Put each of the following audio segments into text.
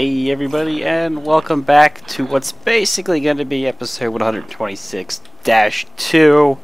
Hey everybody and welcome back to what's basically going to be episode 126-2.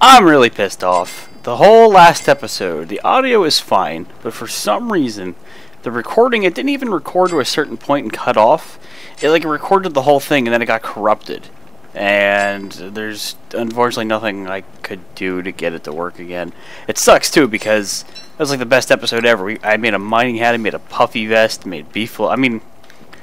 I'm really pissed off. The whole last episode, the audio is fine, but for some reason, the recording, it didn't even record to a certain point and cut off. It like recorded the whole thing and then it got corrupted. And there's unfortunately nothing I could do to get it to work again. It sucks too because that was like the best episode ever. We, I made a mining hat, I made a puffy vest, made beef. I mean,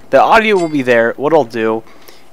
the audio will be there. What I'll do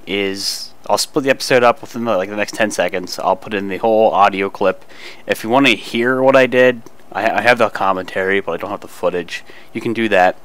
is I'll split the episode up within the, like the next 10 seconds. I'll put in the whole audio clip. If you want to hear what I did, I, I have the commentary, but I don't have the footage. You can do that.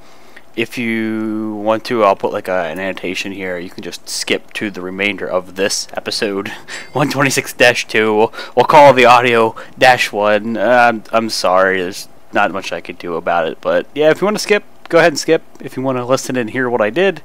If you want to, I'll put like a, an annotation here. You can just skip to the remainder of this episode, 126-2. We'll call the audio dash one. Uh, I'm, I'm sorry, there's not much I could do about it. But yeah, if you want to skip, go ahead and skip. If you want to listen and hear what I did,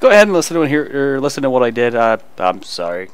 go ahead and listen to hear or listen to what I did. Uh, I'm sorry.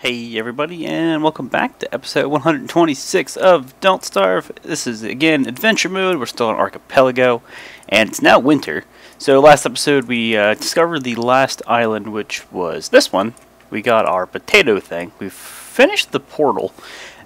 Hey everybody and welcome back to episode 126 of Don't Starve. This is again adventure mode. We're still on Archipelago and it's now winter. So last episode we uh, discovered the last island which was this one. We got our potato thing. We've finished the portal.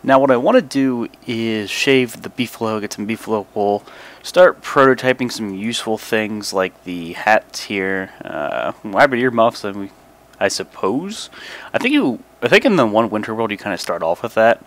Now what I want to do is shave the beefalo, get some beefalo wool, start prototyping some useful things like the hats here, uh, rabbit earmuffs, and we I suppose. I think you, I think in the one winter world you kind of start off with that.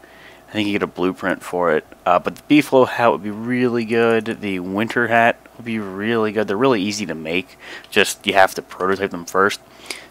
I think you get a blueprint for it. Uh, but the beefalo hat would be really good. The winter hat would be really good. They're really easy to make. Just you have to prototype them first.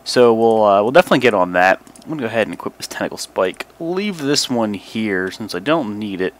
So we'll uh, we'll definitely get on that. I'm gonna go ahead and equip this tentacle spike. Leave this one here since I don't need it.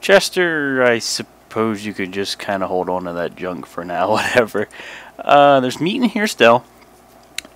Chester, I suppose you could just kind of hold on to that junk for now. Whatever. Uh, there's meat in here still.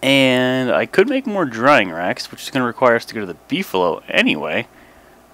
And I could make more drying racks, which is going to require us to go to the beefalo anyway.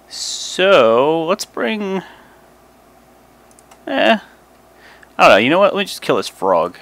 So, let's bring... Eh. I don't know, you know what? Let me just kill this frog.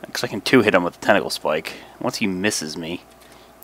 Because I can two-hit him with the tentacle spike. Once he misses me,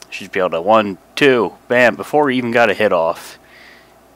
I should be able to one, two, bam, before he even got a hit off.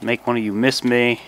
Make one of you miss me.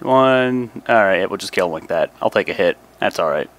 One, alright, we'll just kill him like that. I'll take a hit. That's alright.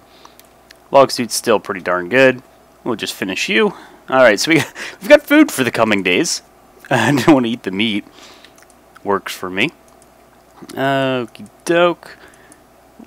Log suit's still pretty darn good. We'll just finish you. Alright, so we, we've got food for the coming days. I don't want to eat the meat. Works for me. Okie doke.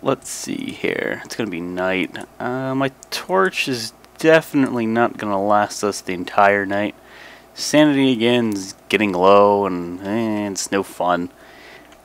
Let's see here. It's going to be night. Uh, my torch is definitely not going to last us the entire night. Sanity again is getting low and eh, it's no fun.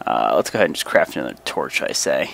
Uh, let's go ahead and just craft another torch, I say.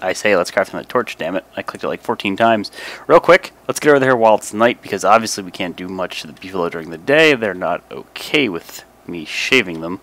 I say let's craft another torch, damn it. I clicked it like 14 times. Real quick, let's get over there while it's night, because obviously we can't do much to the beefalo during the day. They're not okay with me shaving them.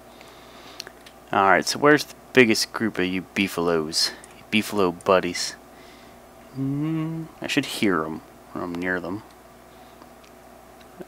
Alright, so where's the biggest group of you beefalos? Beefalo buddies. Mm, I should hear them when I'm near them.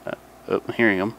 Uh, oh, I'm hearing them.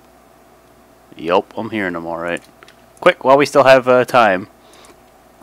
Yup, I'm hearing them alright. Quick, while we still have uh, time.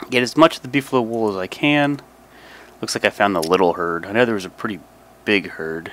Get as much of the beefalo wool as I can. Looks like I found the little herd. I know there was a pretty big herd.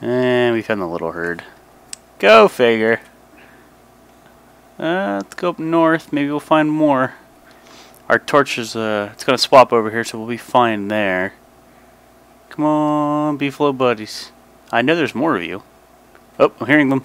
And we found the little herd. Go figure. Uh, let's go up north. Maybe we'll find more. Our torch is, uh, it's going to swap over here, so we'll be fine there. Come on, beefalo buddies. I know there's more of you. Oh, I'm hearing them.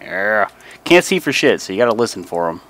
Yeah. Can't see for shit, so you gotta listen for them.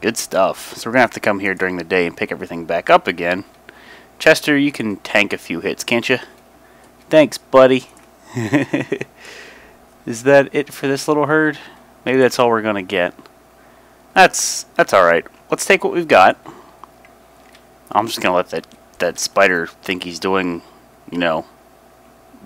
Good stuff. So we're going to have to come here during the day and pick everything back up again. Chester, you can tank a few hits, can't you? Thanks, buddy. Is that it for this little herd? Maybe that's all we're going to get. That's that's alright. Let's take what we've got. I'm just going to let that, that spider think he's doing, you know,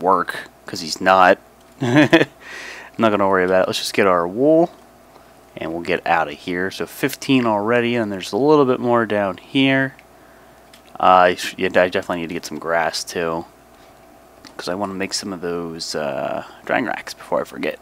work. Because he's not. I'm not going to worry about it. Let's just get our wool and we'll get out of here. So 15 already, and there's a little bit more down here. Uh, yeah, I definitely need to get some grass too, because I want to make some of those uh, drying racks before I forget.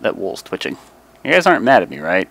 That wool's twitching. You guys aren't mad at me, right?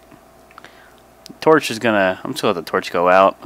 Torch is gonna. I'm gonna let the torch go out.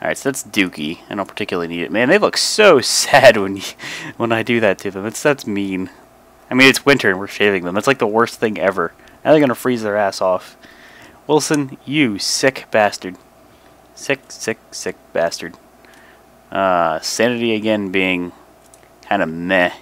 Alright, so that's Dookie. I don't particularly need it. Man, they look so sad when you, when I do that to them. It's That's mean. I mean, it's winter and we're shaving them. That's like the worst thing ever. Now they're going to freeze their ass off. Wilson, you sick bastard. Sick, sick, sick bastard. Uh, sanity again being kind of meh.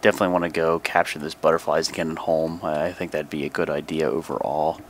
Definitely want to go capture those butterflies again at home. I think that'd be a good idea overall.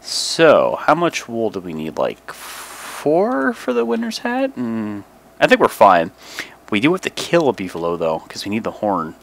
So, how much wool do we need? Like four for the winter's hat? Mm, I think we're fine. We do have to kill a beefalo though, because we need the horn.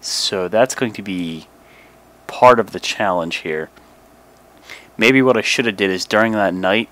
So that's going to be part of the challenge here. Maybe what I should have did is during that night,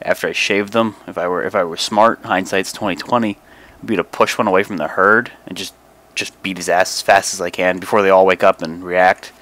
after I shaved them, if I were if I were smart, hindsight's 2020, would be to push one away from the herd and just just beat his ass as fast as I can before they all wake up and react.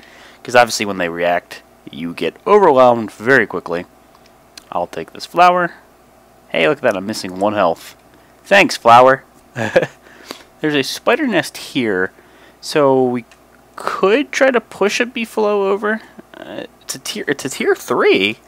Because obviously when they react, you get overwhelmed very quickly. I'll take this flower. Hey, look at that, I'm missing one health. Thanks, flower. There's a spider nest here, so we could try to push a beefalo over. Uh, it's a tier. It's a tier three.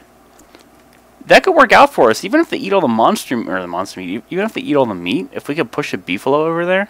That could work out for us, even if they eat all the monster or the monster meat. Even if they eat all the meat, if we could push a beefalo over there,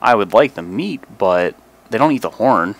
I would like the meat, but they don't eat the horn.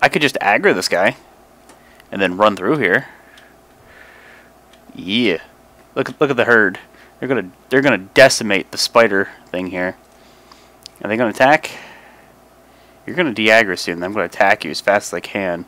I could just aggro this guy, and then run through here. Yeah, look look at the herd. They're gonna they're gonna decimate the spider thing here. Are they gonna attack? You're gonna de soon. I'm gonna attack you as fast as I can.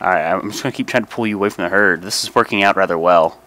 Alright, I'm just gonna keep trying to pull you away from the herd. This is working out rather well.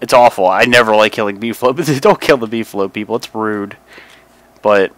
It's awful. I never like killing beefalo, don't kill the beefalo, people. It's rude. But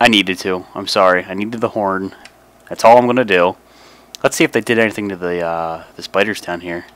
I needed to. I'm sorry. I needed the horn. That's all I'm gonna do. Let's see if they did anything to the uh, the spiders down here.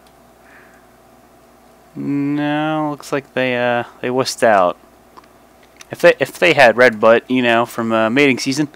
No, looks like they uh, they wussed out. If they if they had red butt, you know, from uh, mating season,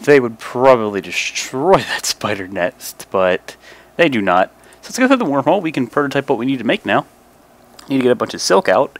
they would probably destroy that spider nest, but they do not. So let's go through the wormhole. We can prototype what we need to make now. Need to get a bunch of silk out.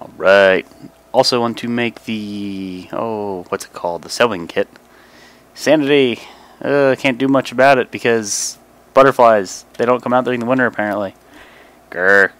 Alright. Also want to make the... Oh, what's it called? The sewing kit. Sanity. Uh, can't do much about it because butterflies, they don't come out during the winter apparently. Grr.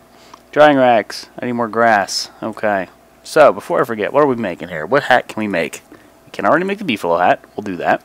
Drying racks. I need more grass. Okay. So, before I forget, what are we making here? What hat can we make? We can already make the beefalo hat. We'll do that.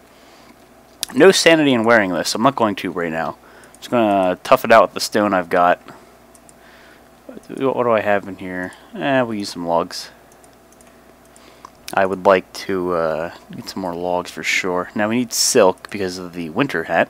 No sanity in wearing this. I'm not going to right now. I'm just going to tough it out with the stone I've got. What do I have in here? Eh, we'll use some logs. I would like to uh, get some more logs for sure. Now we need silk because of the winter hat.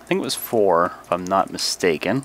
I think it was four, if I'm not mistaken.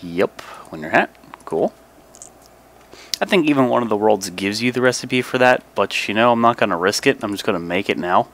Yep, winter hat. Cool. I think even one of the worlds gives you the recipe for that, but you know, I'm not going to risk it. I'm just going to make it now.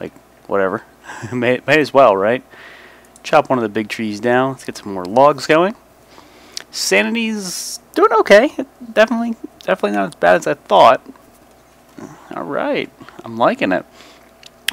Like, whatever. may, may as well, right? Chop one of the big trees down. Let's get some more logs going. Sanity's doing okay. Definitely, definitely not as bad as I thought. Alright, I'm liking it.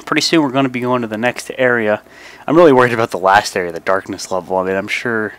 Pretty soon we're going to be going to the next area. I'm really worried about the last area, the darkness level. I mean, I'm sure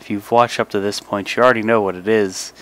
if you've watched up to this point, you already know what it is.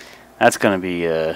That's gonna be uh,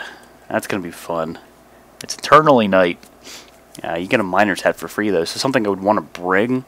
that's gonna be fun. It's eternally night. Uh, you get a miner's hat for free though, so something I would want to bring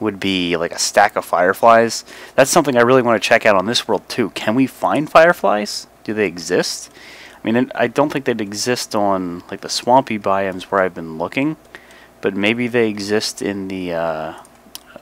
would be like a stack of fireflies. That's something I really want to check out on this world too. Can we find fireflies? Do they exist? I mean, I don't think they'd exist on like the swampy biomes where I've been looking, but maybe they exist in the uh,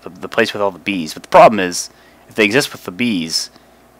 the place with all the bees. But the problem is, if they exist with the bees,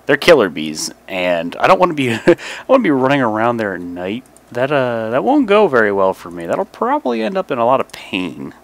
they're killer bees, and I don't want to be I want to be running around there at night. That uh that won't go very well for me. That'll probably end up in a lot of pain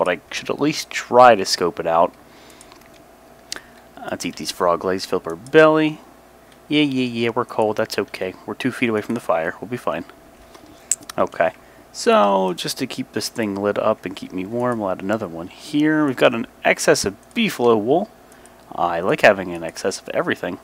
but I should at least try to scope it out. Let's eat these frog legs, fill up our belly. Yeah, yeah, yeah, we're cold, that's okay. We're two feet away from the fire, we'll be fine. Okay, so just to keep this thing lit up and keep me warm, we'll add another one here. We've got an excess of beefalo wool. I like having an excess of everything.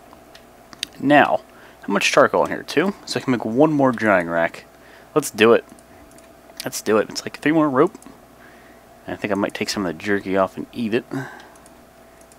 Now, how much charcoal in here? Two? So I can make one more drying rack. Let's do it. Let's do it. It's like three more rope. I think I might take some of the jerky off and eat it.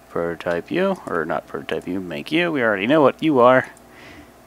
Prototype you, or not prototype you, make you. We already know what you are.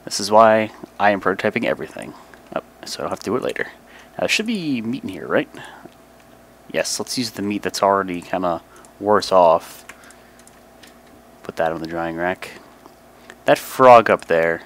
This is why I am prototyping everything. Oh, so I don't have to do it later. Now, there should be meat in here, right? Yes, let's use the meat that's already kind of worse off. Put that on the drying rack. That frog up there.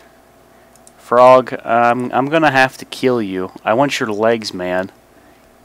Frog, um, I'm gonna have to kill you. I want your legs, man.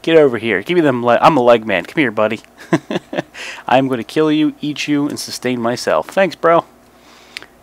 Get over here. Give me them le I'm a leg man. Come here, buddy. I'm gonna kill you, eat you, and sustain myself. Thanks, bro.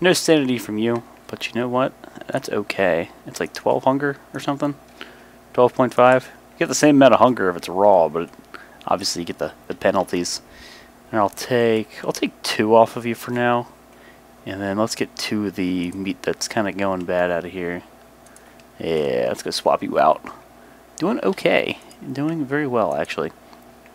No sanity from you, but you know what? That's okay. It's like 12 hunger or something. 12.5. You get the same amount of hunger if it's raw, but obviously you get the, the penalties. And I'll take I'll take two off of you for now. And then let's get to the meat that's kind of going bad out of here. Yeah, let's go swap you out. Doing okay. Doing very well, actually.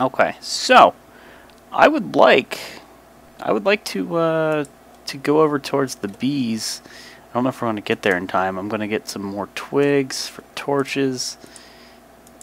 Okay, so I would like I would like to uh, to go over towards the bees. I don't know if we're going to get there in time. I'm going to get some more twigs for torches.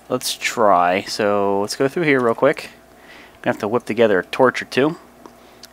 Let's try. So let's go through here real quick. I'm going to have to whip together a torch or two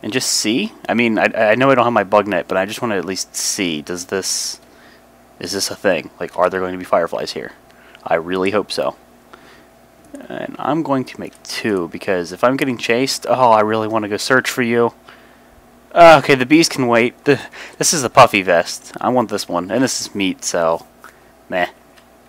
and just see. I mean, I, I know I don't have my bug net, but I just want to at least see. Does this, is this a thing? Like, are there going to be fireflies here? I really hope so. And I'm going to make two, because if I'm getting chased, oh, I really want to go search for you. Uh, okay, the bees can wait. The, this is a puffy vest. I want this one, and this is meat, so, meh.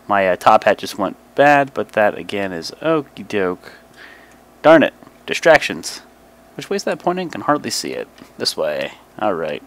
My uh, top hat just went bad, but that, again, is okey doke. Darn it. Distractions. Which way is that pointing? Can hardly see it. This way. Alright.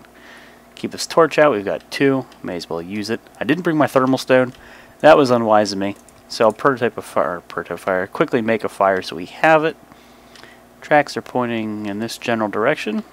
Keep this torch out. We've got two. May as well use it. I didn't bring my thermal stone. That was unwise of me. So I'll prototype a fire. Prototype fire. Quickly make a fire so we have it. Tracks are pointing in this general direction.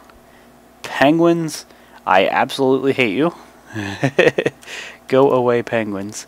Penguins. I absolutely hate you. Go away, penguins.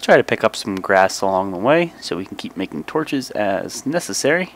Try to pick up some grass along the way so we can keep making torches as necessary.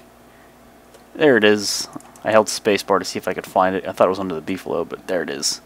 There it is. I held spacebar to see if I could find it. I thought it was under the beefalo, but there it is.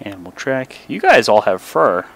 Animal track. You guys all have fur.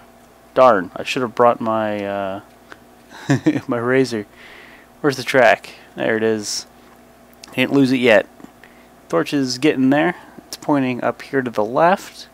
Darn, I should have brought my uh, my razor. Where's the track? There it is. Can't lose it yet. Torch is getting there. It's pointing up here to the left.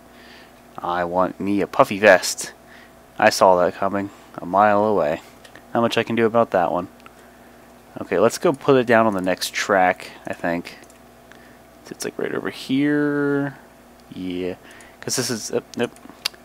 I want me a puffy vest. I saw that coming a mile away. How much I can do about that one. Okay, let's go put it down on the next track, I think. It's like right over here. Yeah. Because this is, uh, nope.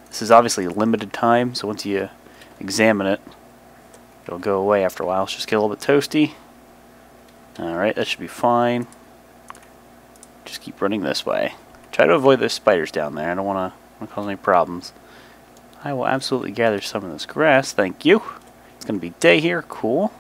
This is obviously limited time, so once you examine it, it'll go away after a while. Let's just get a little bit toasty. Alright, that should be fine. Just keep running this way. Try to avoid those spiders down there. I don't want to cause any problems. I will absolutely gather some of this grass. Thank you. It's going to be day here. Cool.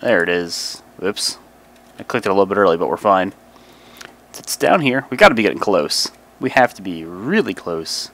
There it is. Oops. I clicked it a little bit early, but we're fine. It's down here. we got to be getting close. We have to be really close.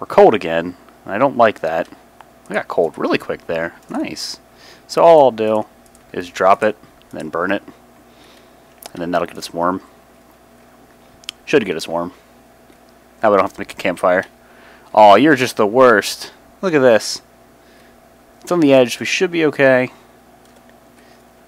We're cold again. I don't like that. We got cold really quick there. Nice. So all I'll do is drop it, then burn it. And then that'll get us warm. Should get us warm. Now we don't have to make a campfire. Oh, you're just the worst. Look at this. It's on the edge. We should be okay.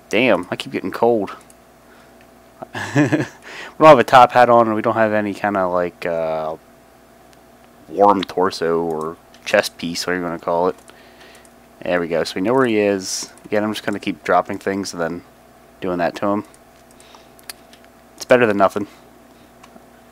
Damn, I keep getting cold. we don't have a top hat on and we don't have any kind of like uh, warm torso or chest piece, whatever you want to call it. There we go. So we know where he is. Again, I'm just going to keep dropping things and then doing that to him. It's better than nothing.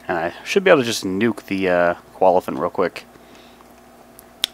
And I should be able to just nuke the uh, Koalefant real quick.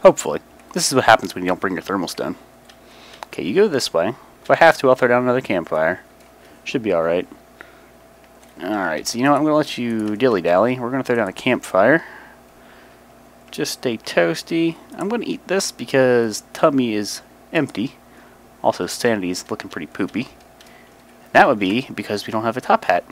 Hopefully. This is what happens when you don't bring your thermal stone. Okay, you go this way. If I have to, I'll throw down another campfire. Should be alright. Alright, so you know what? I'm going to let you dilly-dally. We're going to throw down a campfire. Just stay toasty. I'm going to eat this because tummy is empty. Also, sanity is looking pretty poopy. That would be because we don't have a top hat.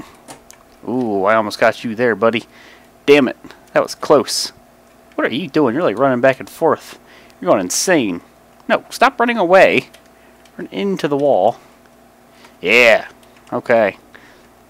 Ooh, I almost got you there, buddy. Damn it. That was close. What are you doing? You're like running back and forth. You're going insane. No, stop running away. Into the wall. Yeah. Okay.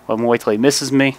Well, I'm going to wait till he misses me.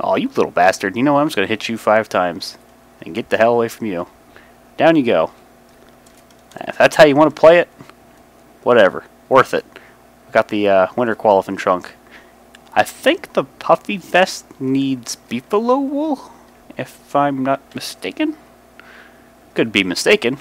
Oh, you little bastard. You know what? I'm just going to hit you five times. And get the hell away from you. Down you go. If that's how you want to play it, whatever. Worth it. Got the uh, winter Koalefant trunk. I think the puffy vest needs beefalo wool, if I'm not mistaken. Could be mistaken.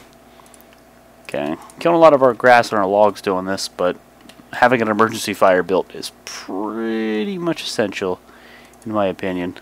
Okay, killing a lot of our grass and our logs doing this, but having an emergency fire built is pretty much essential, in my opinion.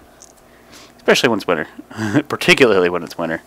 especially when it's winter, particularly when it's winter.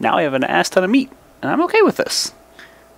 Now I have an ass ton of meat, and I'm okay with this.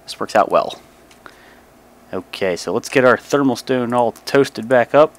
This works out well. Okay, so let's get our thermal stone all toasted back up.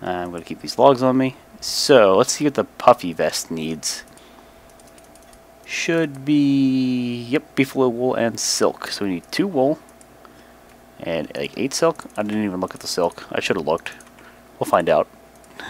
I'm going to keep these logs on me. So, let's see what the puffy vest needs. Should be, yep, beefalo wool and silk. So we need two wool and like eight silk. I didn't even look at the silk. I should have looked. We'll find out.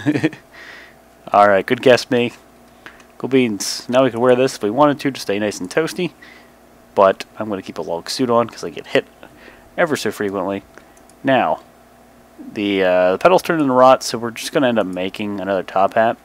Alright, good guess, me. Cool beans. Now we can wear this if we wanted to to stay nice and toasty. But I'm going to keep a log suit on because I get hit ever so frequently. Now, the, uh, the petals turned into rot, so we're just going to end up making another top hat.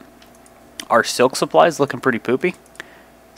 Our silk supply is looking pretty poopy.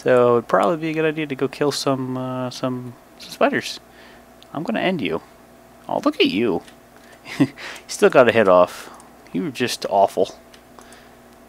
So it'd probably be a good idea to go kill some, uh, some, spiders. I'm to end you. Oh, look at you. you still got a hit off. You were just awful.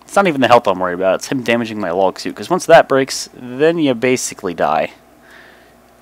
It's not even the health I'm worried about. It's him damaging my log suit. Because once that breaks, then you basically die.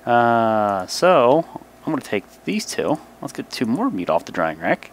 Uh, so, I'm going to take these two. Let's get two more meat off the drying rack.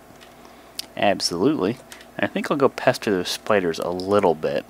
Absolutely. And I think I'll go pester those spiders a little bit.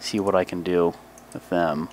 See what I can do with them.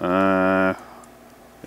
Uh,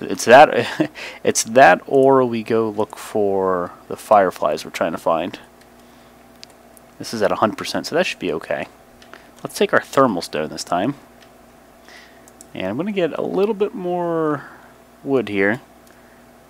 it's that, it's that, or we go look for the fireflies we're trying to find. This is at 100%, so that should be okay. Let's take our thermal stone this time. And I'm going to get a little bit more wood here.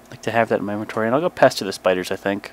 I'd like to have that in my inventory. And I'll go pester the spiders, I think.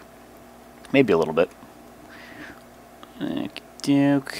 Maybe a little bit. Duke.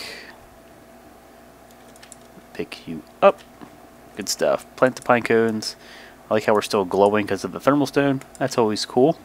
Pick you up. Good stuff. Plant the pine cones. I like how we're still glowing because of the thermal stone. That's always cool.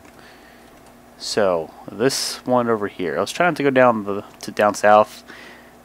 So, this one over here. I was trying to go down the to down south.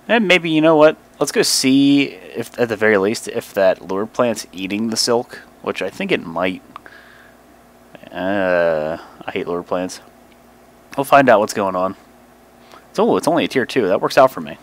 And maybe, you know what? Let's go see, if at the very least, if that lure plant's eating the silk. Which I think it might. Uh, I hate lure plants. We'll find out what's going on. Oh, it's only a tier 2. That works out for me.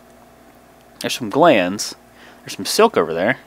There's some glands. There's some silk over there.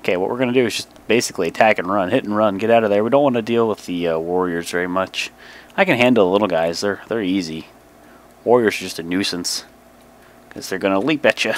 Okay, what we're going to do is just basically attack and run. Hit and run. Get out of there. We don't want to deal with the uh, warriors very much. I can handle the little guys. They're, they're easy. Warriors are just a nuisance. Because they're going to leap at you.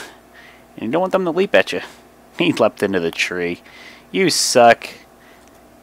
And you don't want them to leap at you. He leapt into the tree. You suck.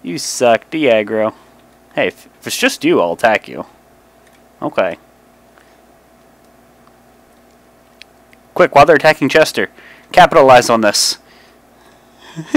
You suck. De-aggro. Hey, if, if it's just you, I'll attack you. Okay. Quick, while they're attacking Chester, capitalize on this.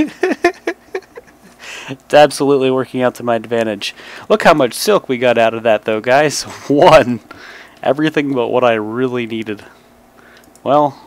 it's absolutely working out to my advantage. Look how much silk we got out of that, though, guys. One. Everything but what I really needed. Well,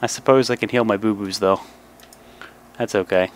I suppose I can heal my boo-boos, though. That's okay.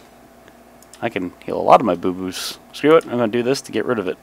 I can heal a lot of my boo-boos. Screw it, I'm going to do this to get rid of it.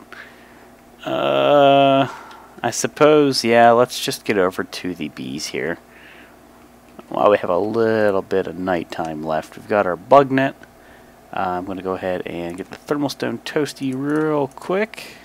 Uh, I suppose, yeah, let's just get over to the bees here. While we have a little bit of nighttime left, we've got our bug net. Uh, I'm going to go ahead and get the thermal stone toasty real quick.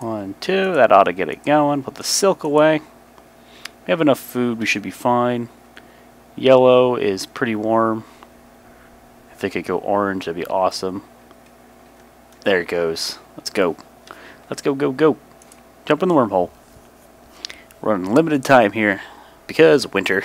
One, two, that ought to get it going. Put the silk away. We have enough food, we should be fine. Yellow is pretty warm. If they could go orange, that'd be awesome. There it goes. Let's go. Let's go, go, go. Jump in the wormhole. We're on limited time here because winter.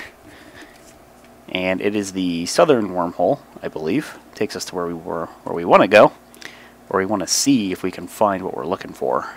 And it is the southern wormhole, I believe. Takes us to where we were, where we want to go. Where we want to see if we can find what we're looking for.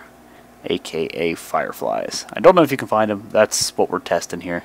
AKA fireflies. I don't know if you can find them. That's what we're testing here.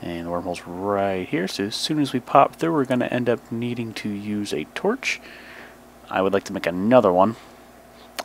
And the wormhole's right here. So as soon as we pop through, we're going to end up needing to use a torch. I would like to make another one.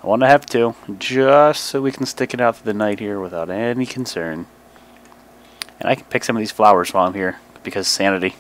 I want to have two, just so we can stick it out through the night here without any concern. And I can pick some of these flowers while I'm here, because sanity.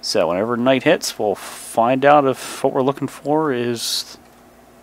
So whenever night hits, we'll find out if what we're looking for is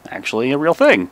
actually a real thing.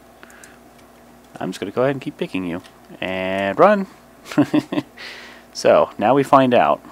I'm just going to go ahead and keep picking you. And run! so, now we find out.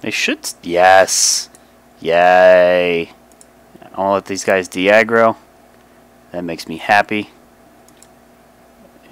They should... Yes! Yay! I'll let these guys de-aggro. That makes me happy.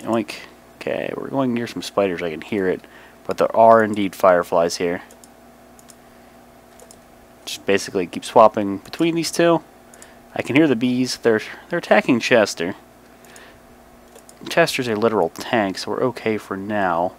Oink. Okay, we're going near some spiders. I can hear it. But there are indeed fireflies here. Just basically keep swapping between these two. I can hear the bees. They're they're attacking Chester. Chester's a literal tank, so we're okay for now.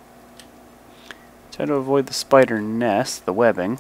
Try to avoid the spider nest, the webbing.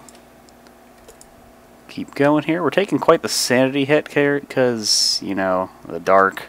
Keep going here. We're taking quite the sanity hit here because, you know, the dark.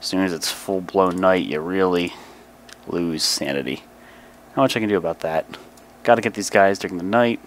As soon as it's full-blown night, you really lose sanity. Not much I can do about that. Gotta get these guys during the night.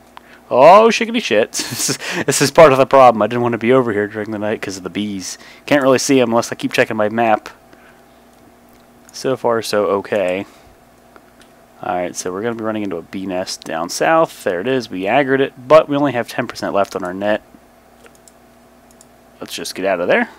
Oh, shiggity shit. this, is, part of the problem. I didn't want to be over here during the night because of the bees. Can't really see them unless I keep checking my map. So far, so okay. Alright, so we're going to be running into a bee nest down south. There it is. We aggroed it, but we only have 10% left on our net. Let's just get out of there.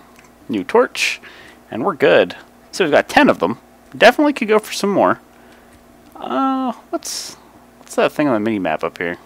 New torch. And we're good. So we've got 10 of them. Definitely could go for some more. Uh, what's, what's that thing on the mini-map up here?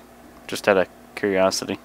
Just out of curiosity.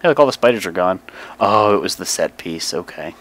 Hey, look, all the spiders are gone. Oh, it was the set piece. Okay.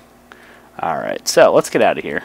Alright, so let's get out of here.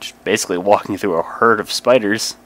Just basically walking through a herd of spiders.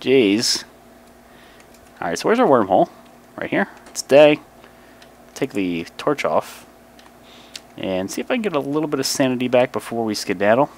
Jeez. Alright, so where's our wormhole? Right here. It's day. Take the torch off. And see if I can get a little bit of sanity back before we skedaddle.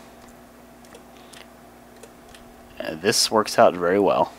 This works out very well.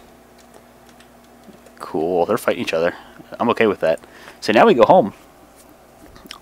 Cool. They're fighting each other. I'm okay with that. So now we go home.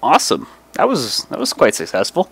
Awesome. That was that was quite successful.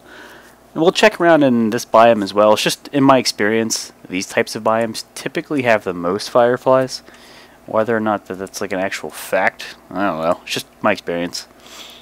And we'll check around in this biome as well. It's just in my experience, these types of biomes typically have the most fireflies. Whether or not that that's like an actual fact, I don't know. It's just my experience.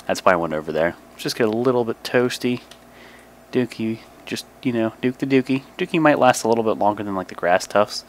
That's why I went over there. Just get a little bit toasty. Dookie, just, you know, Duke the Dookie. Dookie might last a little bit longer than like the grass tufts.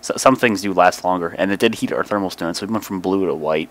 So, some things do last longer, and it did heat our thermal stone, so we went from blue to white.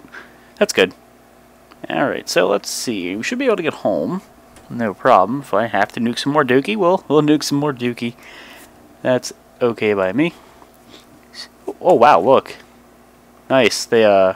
That's good. Alright, so let's see. We should be able to get home. No problem. If I have to nuke some more Dookie, well, we'll nuke some more Dookie. That's okay by me. Oh, wow, look. Nice. They, uh,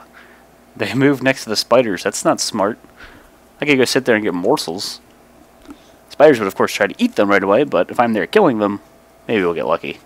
they moved next to the spiders. That's not smart. I could go sit there and get morsels. Spiders would, of course, try to eat them right away, but if I'm there killing them, maybe we'll get lucky.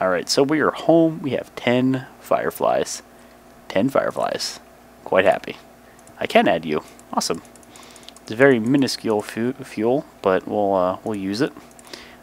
Alright, so we are home. We have 10 fireflies. 10 fireflies. Quite happy. I can add you. Awesome. It's a very minuscule fu fuel, but we'll uh, we'll use it.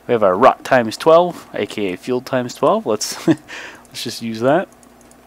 We have our rot times 12, aka fuel times 12. Let's let's just use that.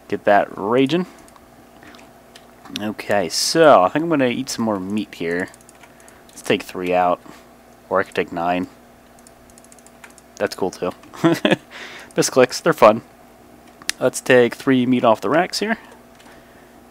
Get that raging. Okay, so I think I'm gonna eat some more meat here. Let's take three out, or I could take nine. That's cool too. Misclicks, they're fun. Let's take three meat off the racks here.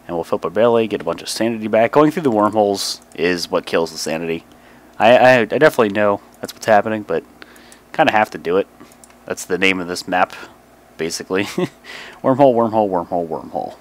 And we'll fill up our belly, get a bunch of sanity back. Going through the wormholes is what kills the sanity. I, I, I definitely know that's what's happening, but kind of have to do it. That's the name of this map, basically. wormhole, wormhole, wormhole, wormhole.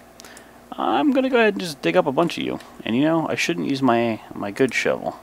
I'm going to go ahead and just dig up a bunch of you. And you know, I shouldn't use my, my good shovel.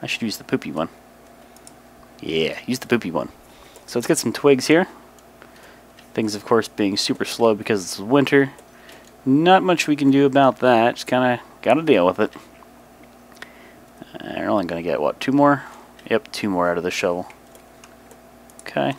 I should use the poopy one. Yeah, use the poopy one. So let's get some twigs here. Things, of course, being super slow because it's winter. Not much we can do about that. Just kind of got to deal with it. We're only going to get, what, two more? Yep, two more out of the shovel. Okay.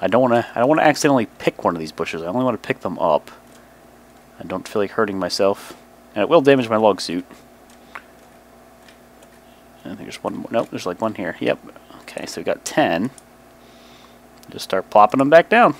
I don't want to I don't want to accidentally pick one of these bushes. I only want to pick them up. I don't feel like hurting myself. And it will damage my log suit. I think there's one more. Nope, there's like one here. Yep. Okay, so we've got 10. Just start plopping them back down.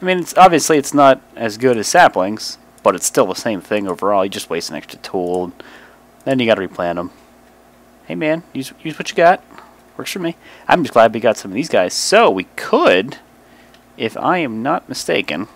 I mean, it's obviously it's not as good as saplings, but it's still the same thing overall. You just waste an extra tool. Then you got to replant them. Hey man, use use what you got. Works for me. I'm just glad we got some of these guys. So we could, if I am not mistaken,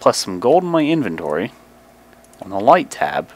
plus some gold in my inventory, on the light tab,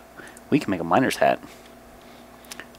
we can make a miner's hat.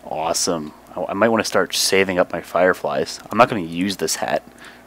Awesome. I might want to start saving up my fireflies. I'm not going to use this hat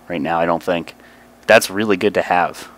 right now, I don't think. That's really good to have.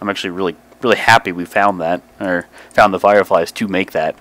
I'm actually really really happy we found that, or found the fireflies to make that.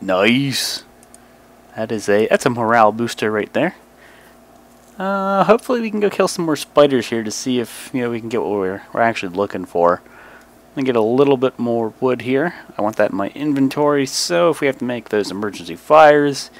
Nice. That is a that's a morale booster right there. Uh, hopefully we can go kill some more spiders here to see if you know we can get what we're we're actually looking for. And get a little bit more wood here. I want that in my inventory, so if we have to make those emergency fires,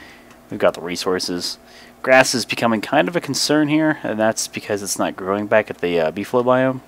we've got the resources. Grass is becoming kind of a concern here, and that's because it's not growing back at the uh, beefalo biome.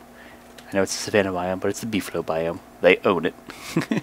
I know it's the savanna biome, but it's the beefalo biome. They own it.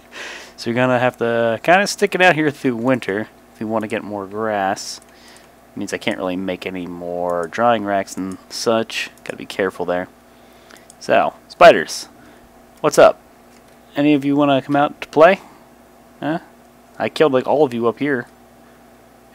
so you're going to have to kind of stick it out here through winter if you want to get more grass. It means I can't really make any more drying racks and such. Got to be careful there. So, spiders. What's up? Any of you want to come out to play? Huh? I killed like all of you up here.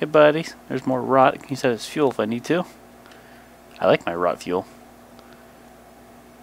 Hey buddies, there's more rot. Can you set as fuel if I need to? I like my rot fuel.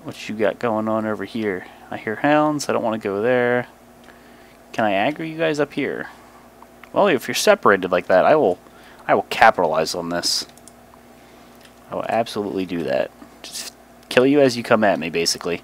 What you got going on over here? I hear hounds. I don't want to go there. Can I aggro you guys up here? Well, if you're separated like that, I will I will capitalize on this. I will absolutely do that. Just kill you as you come at me, basically.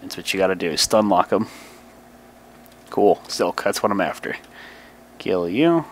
That's what you gotta do, stun lock them. Cool, silk, that's what I'm after. Kill you.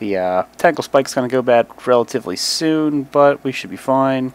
The uh, tentacle spike's gonna go bad relatively soon, but we should be fine.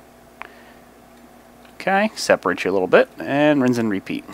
Okay, separate you a little bit, and rinse and repeat.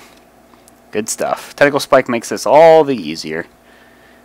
Good stuff. Tentacle spike makes this all the easier.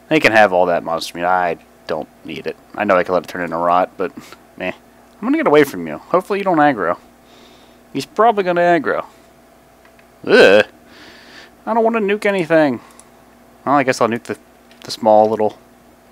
They can have all that monster meat. I don't need it. I know I can let it turn into rot, but meh. I'm gonna get away from you. Hopefully you don't aggro. He's probably gonna aggro. Ugh. I don't want to nuke anything. Well, I guess I'll nuke the, the small little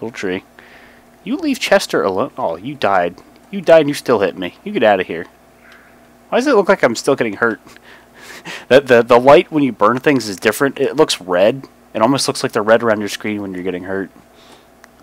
little tree. You leave Chester alone. Oh, you died. You died and you still hit me. You get out of here. Why does it look like I'm still getting hurt? the, the, the light when you burn things is different. It looks red. It almost looks like the red around your screen when you're getting hurt.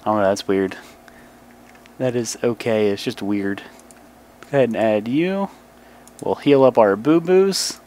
Know, that's weird. That is okay, it's just weird. Go ahead and add you. We'll heal up our boo-boos.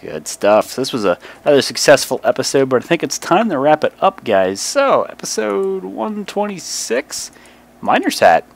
Good stuff. This was a rather successful episode, but I think it's time to wrap it up, guys. So, episode 126, Miner's Hat.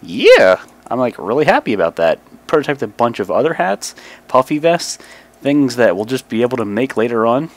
Yeah! I'm like really happy about that. Prototyped a bunch of other hats, puffy vests, things that we'll just be able to make later on.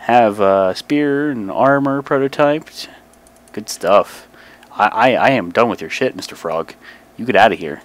Have uh, spear and armor prototyped. Good stuff. I, I, I am done with your shit, Mr. Frog. You get out of here.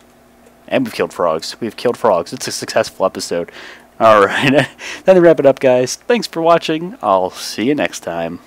And we've killed frogs. We've killed frogs. It's a successful episode. Alright, then to wrap it up, guys. Thanks for watching. I'll see you next time.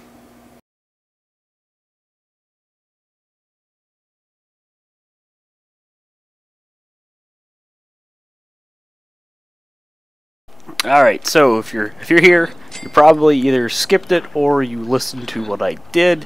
Alright, so if you're if you're here, you probably either skipped it or you listened to what I did.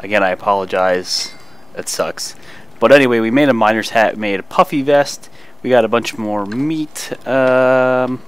Again, I apologize. That sucks. But anyway, we made a miner's hat, made a puffy vest. We got a bunch more meat. Um,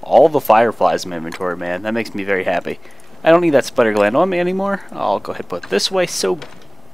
all the fireflies in my inventory, man. That makes me very happy. I don't need that spider gland on me anymore. I'll go ahead and put it this way. So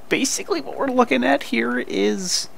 basically what we're looking at here is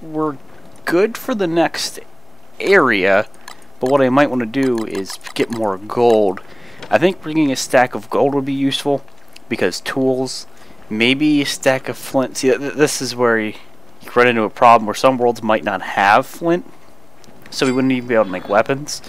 we're good for the next area. But what I might want to do is get more gold. I think bringing a stack of gold would be useful because tools, maybe a stack of flint. See, th this is where you, you run into a problem where some worlds might not have flint, so we wouldn't even be able to make weapons.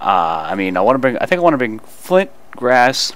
Uh, I mean, I want to bring. I think I want to bring flint, grass,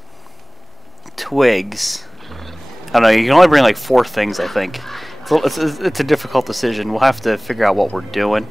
twigs. I don't know. You can only bring like four things. I think it's a, it's, it's a difficult decision. We'll have to figure out what we're doing.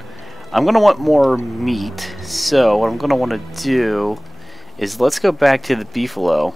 I'm gonna want more meat. So what I'm gonna want to do is let's go back to the beefalo.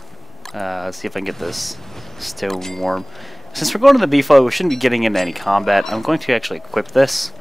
Uh, see if I can get this stone warm. Since we're going to the beefalo, we shouldn't be getting into any combat. I'm going to actually equip this.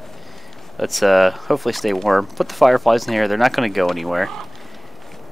Let's uh, hopefully stay warm. Put the fireflies in here. They're not going to go anywhere.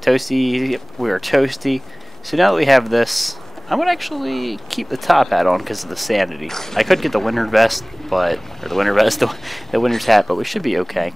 Toasty. Yep, we are toasty. So now that we have this, Going to actually keep the top hat on because of the sanity. I could get the winter vest, but or the winter vest, the, the winter's hat, but we should be okay.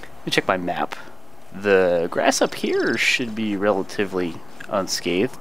Let me check my map. The grass up here should be relatively unscathed.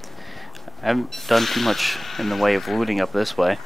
I haven't done too much in the way of looting up this way.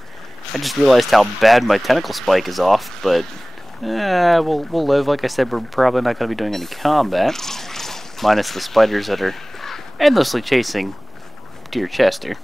I just realized how bad my tentacle spike is off, but eh, we'll, we'll live. Like I said, we're probably not going to be doing any combat. Minus the spiders that are endlessly chasing Dear Chester.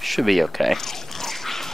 Should be okay.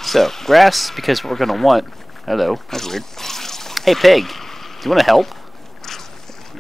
So, grass, because what we're going to want... Hello, that's weird. Hey, pig, do you want to help?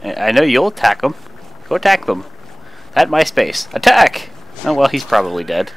I know you'll attack them. Go attack them. At my space. Attack! Oh, well, he's probably dead.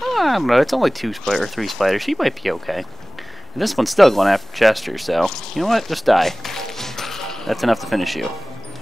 Oh, I don't know. It's only two or three spiders. He might be okay. And this one's still going after Chester, so... You know what? Just die. That's enough to finish you.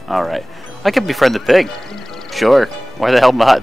Alright. I can befriend the pig. Sure. Why the hell not?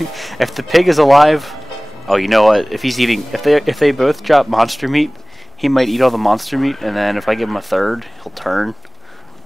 if the pig is alive... Oh, you know what? If he's eating... If they, if they both drop monster meat, he might eat all the monster meat, and then if I give him a third, he'll turn.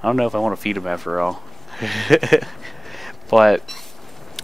I don't know if I want to feed him after all. but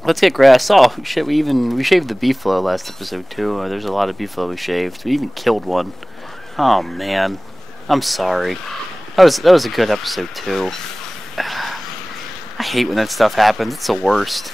let's get grass. Oh shit, we even we shaved the beefalo last episode too. Uh, there's a lot of beefalo we shaved. We even killed one. Oh man, I'm sorry. That was that was a good episode too. I hate when that stuff happens. It's the worst.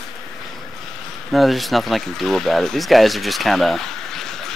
No, there's just nothing I can do about it. These guys are just kind of...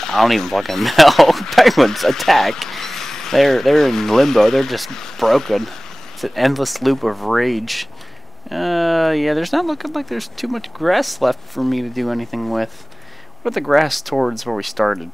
I don't even fucking know. Penguins attack. They're they're in limbo. They're just broken. It's an endless loop of rage. Uh, yeah, there's not looking like there's too much grass left for me to do anything with. What are the grass towards where we started?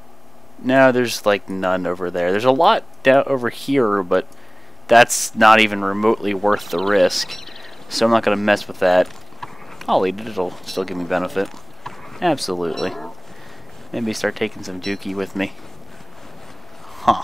No, there's like none over there. There's a lot down over here, but that's not even remotely worth the risk. So I'm not going to mess with that. I'll eat it. It'll still give me benefit. Absolutely. Maybe start taking some dookie with me. Huh.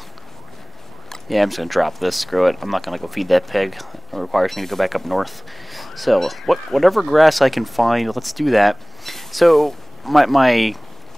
Yeah, I'm just going to drop this. Screw it. I'm not going to go feed that pig. It requires me to go back up north. So, what, whatever grass I can find, let's do that. So, my, my,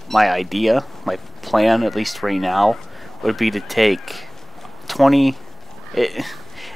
my idea, my plan, at least right now, would be to take 20... It,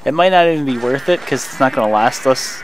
it might not even be worth it, because it's not going to last us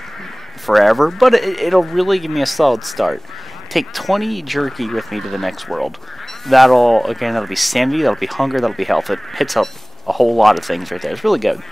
forever, but it, it'll really give me a solid start. Take 20 jerky with me to the next world. That'll, again, that'll be sanity, that'll be hunger, that'll be health. It hits up a whole lot of things right there. It's really good.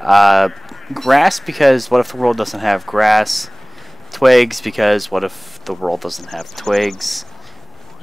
Uh, grass, because what if the world doesn't have grass? Twigs, because what if the world doesn't have twigs?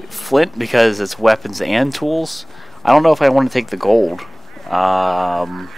Flint, because it's weapons and tools. I don't know if I want to take the gold. Um,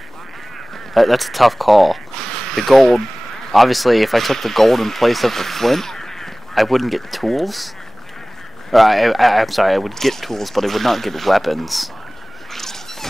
that, that's a tough call. The gold, obviously, if I took the gold in place of the flint, I wouldn't get tools. I, I, I'm sorry, I would get tools, but I would not get weapons.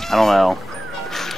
I don't know.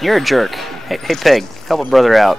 You're a jerk. Hey, hey pig, help a brother out.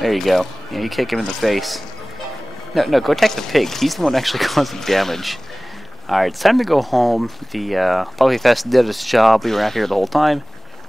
There you go. Yeah, you kick him in the face. No, no, go attack the pig. He's the one actually causing damage. Alright, it's time to go home. The uh, Puppy Fest did its job. We were out here the whole time.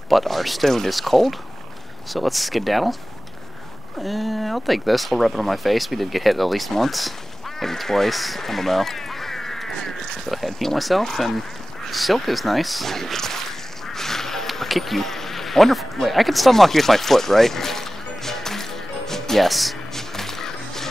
But our stone is cold. So let's skedaddle. Uh, I'll take this. I'll rub it on my face. We did get hit at least once. Maybe twice. I don't know. Go ahead and heal myself. And silk is nice. I'll kick you. I wonder if... Wait, I can stun lock you with my foot, right? Yes.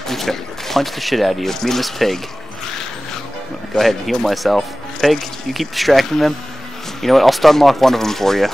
I'm just gonna punch the shit out of you. Me and this pig. Go ahead and heal myself. Pig, you keep distracting them. You know what? I'll stun lock one of them for you.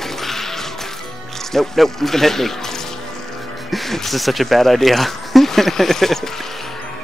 Nope, nope, he's gonna hit me. This is such a bad idea.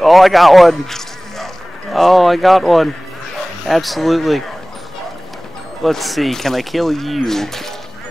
oh, I got one. Oh, I got one. Absolutely. Let's see, can I kill you?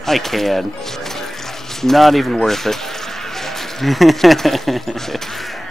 I can. Not even worth it.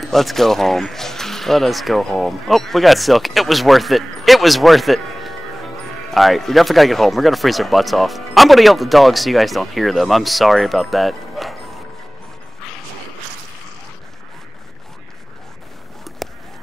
Let's go home. Let us go home. Oh, we got silk. It was worth it. It was worth it. Alright, we definitely gotta get home. We're gonna freeze our butts off. I'm gonna yell at the dogs so you guys don't hear them. I'm sorry about that.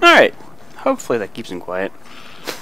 Alright. Hopefully that keeps them quiet.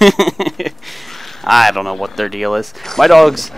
I don't know what their deal is. My dogs,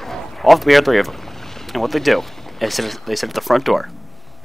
off the bear three of them. And what they do is they sit at the front door.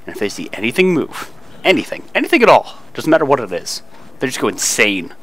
And if they see anything move, anything, anything at all, doesn't matter what it is, they just go insane.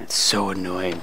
It's so annoying.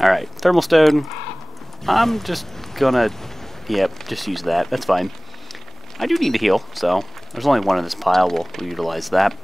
Alright, thermal stone. I'm just gonna, yep, just use that. That's fine. I do need to heal, so there's only one in this pile. We'll, we'll utilize that.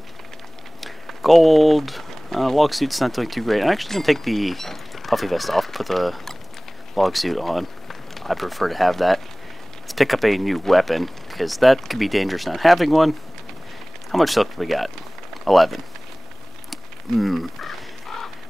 Gold. Uh, log suit's not doing too great. I'm actually gonna take the puffy vest off, put the log suit on. I prefer to have that. Let's pick up a new weapon, because that could be dangerous not having one. How much silk do we got? 11. Hmm.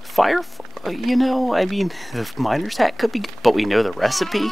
Fire uh, you know, I mean, the miner's hat could be good, but we know the recipe.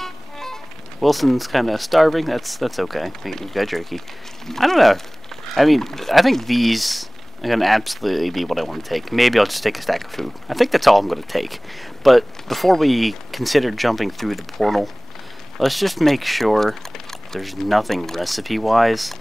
Wilson's kind of starving. That's that's okay. We've got jerky. I don't know. I mean, I think these are going to absolutely be what I want to take. Maybe I'll just take a stack of food. I think that's all I'm going to take. But before we consider jumping through the portal, let's just make sure there's nothing recipe-wise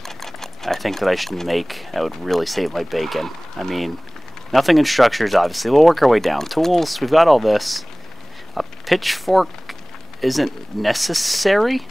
I think that I should make that would really save my bacon. I mean, Nothing in structures, obviously. We'll work our way down. Tools, we've got all this. A pitchfork isn't necessary.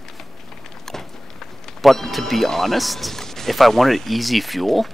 But to be honest, if I wanted easy fuel,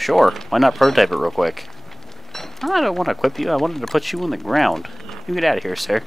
sure, why not prototype it real quick? I don't want to equip you, I wanted to put you on the ground. You get out of here, sir.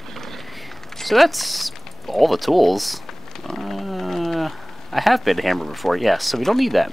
So that's all the tools. Uh, I have been a hammer before, yes, so we don't need that.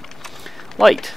Light.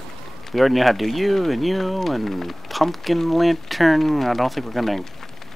We already know how to do you and you and pumpkin lantern. I don't think we're going to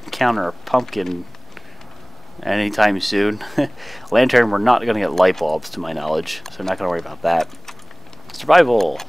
encounter a pumpkin anytime soon. lantern, we're not going to get light bulbs to my knowledge, so I'm not going to worry about that. Survival.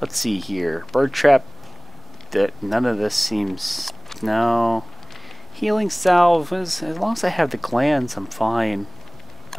Let's see here. Bird trap. That none of this seems no. Healing salve. As, as long as I have the glands, I'm fine.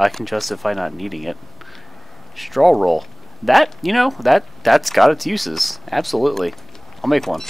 I can justify not needing it. Straw roll. That you know that that's got its uses. Absolutely. I'll make one.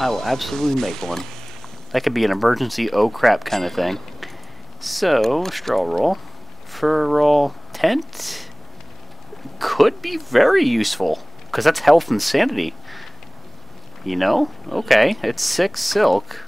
I will absolutely make one. That could be an emergency oh crap kind of thing. So, straw roll. Fur roll. Tent could be very useful. Because that's health and sanity. You know? Okay, it's six silk.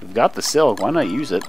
We've got the silk, why not use it?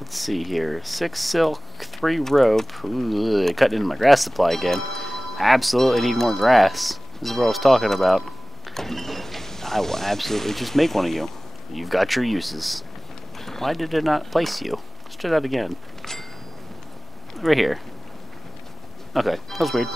Let's see here. Six silk, three rope. Ooh, cutting into my grass supply again. Absolutely need more grass. This is what I was talking about. I will absolutely just make one of you. You've got your uses. Why did it not place you? Let's try that again. Right here. Okay, that was weird.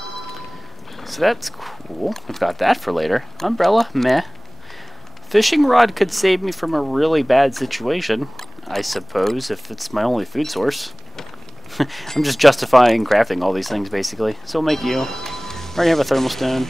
So that's cool. We've got that for later. Umbrella, meh. Fishing rod could save me from a really bad situation, I suppose, if it's my only food source. I'm just justifying crafting all these things, basically. So we'll make you. Already have a thermal stone.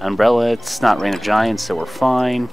Umbrella, it's not Reign of Giants, so we're fine.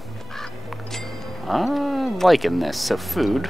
I'm liking this. So food.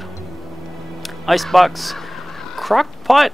Icebox. Crock pot.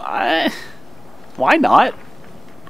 I, why not?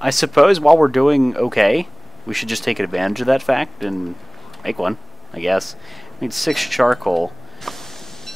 I suppose while we're doing okay, we should just take advantage of that fact and make one, I guess. I need six charcoal.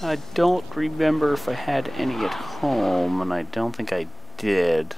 I don't remember if I had any at home, and I don't think I did.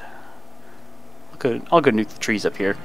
I'll go, I'll go nuke the trees up here.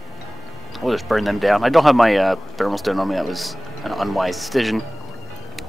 We'll just burn them down. I don't have my uh, thermal stone on me. That was an unwise decision.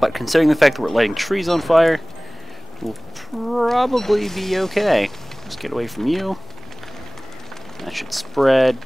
But considering the fact that we're lighting trees on fire, we'll probably be okay. Let's get away from you. That should spread.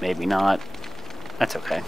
Maybe not. That's okay.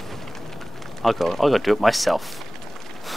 I'll go. I'll go do it myself.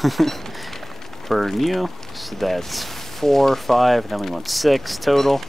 Burn you. So that's four, five, and then we want six total.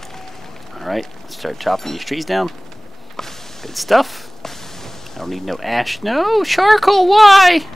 All right. Let's start chopping these trees down. Good stuff. I don't need no ash. No charcoal. Why?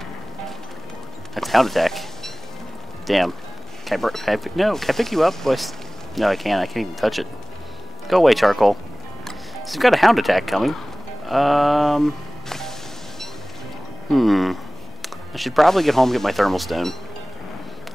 That's hound attack. Damn. Can I, can I pick, no? Can I pick you up? No, I can't. I can't even touch it. Go away, charcoal. So we've got a hound attack coming. Um. Hmm. I should probably get home and get my thermal stone.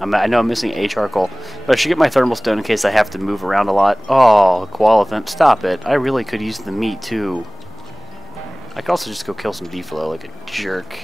I'm, i know I'm missing a charcoal, but I should get my thermal stone in case I have to move around a lot. Oh, koala stop it. I really could use the meat, too. I could also just go kill some beefalo like a jerk.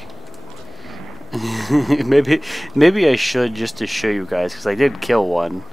maybe maybe I should just to show you guys, because I did kill one.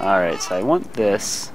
Alright, so I want this.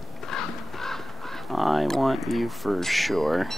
I want you for sure.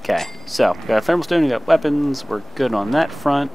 Okay, so we got a thermal stone, we got weapons, we're good on that front.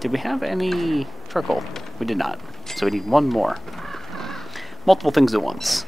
Did we have any charcoal? We did not. So we need one more. Multiple things at once.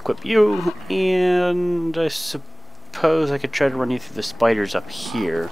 Equip you, and I suppose I could try to run you through the spiders up here.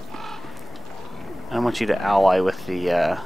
I want you to ally with the uh,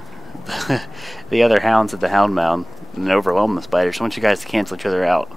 the other hounds at the hound mound and overwhelm the spiders. I want you guys to cancel each other out.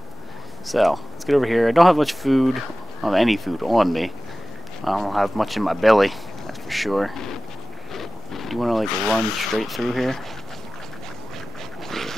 So, get over here. I don't have much food. I don't have any food on me. I don't have much in my belly, that's for sure. You want to, like, run straight through here?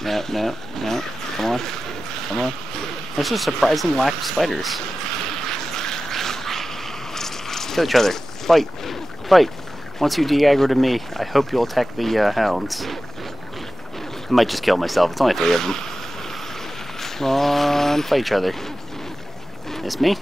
No, no, no. Come on. Come on. There's a surprising lack of spiders. Kill each other. Fight. Fight. Once you de-aggro to me, I hope you'll attack the uh, hounds. I might just kill myself. It's only three of them. Come on, fight each other. Miss me.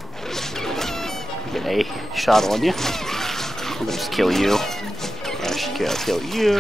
Get a shot on you. I'm gonna just kill you. I should kill, kill you.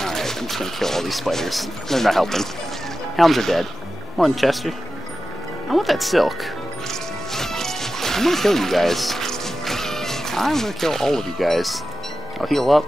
Alright, I'm just gonna kill all these spiders. They're not helping. Hounds are dead. Come on, Chester. I want that silk. I'm gonna kill you guys. I'm gonna kill all of you guys. I'll heal up.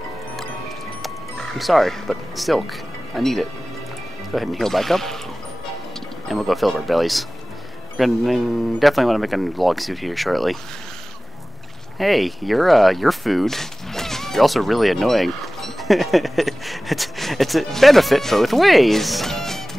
I'm sorry, but silk. I need it. Go ahead and heal back up. And we'll go fill up our bellies. Gonna definitely want to make a log suit here shortly. Hey, you're uh, your food. You're also really annoying. it's it's a benefit both ways.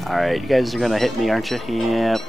All right, you guys are gonna hit me, aren't you? Yep.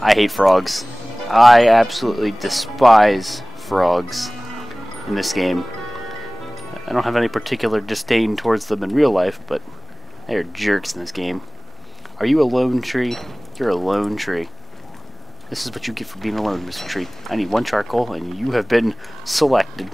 I hate frogs. I absolutely despise frogs in this game. I don't have any particular disdain towards them in real life, but they're jerks in this game. Are you a lone tree? You're a lone tree. This is what you get for being alone, Mr. Tree. I need one charcoal, and you have been selected.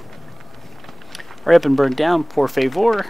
Hurry up and burn down, poor favor.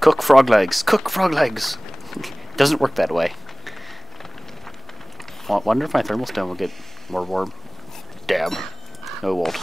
Cook frog legs. Cook frog legs. Doesn't work that way. Wonder if my thermal stone will get more warm. Damn. No, won't.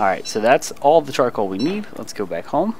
Alright, so that's all the charcoal we need. Let's go back home.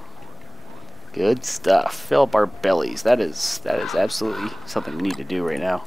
Good stuff. Fill up our bellies. That is that is absolutely something we need to do right now.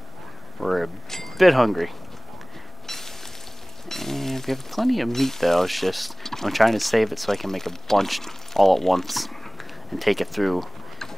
We're a bit hungry. And we have plenty of meat though. It's just I'm trying to save it so I can make a bunch all at once and take it through.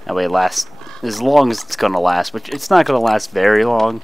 That way it lasts as long as it's gonna last, which it's not gonna last very long.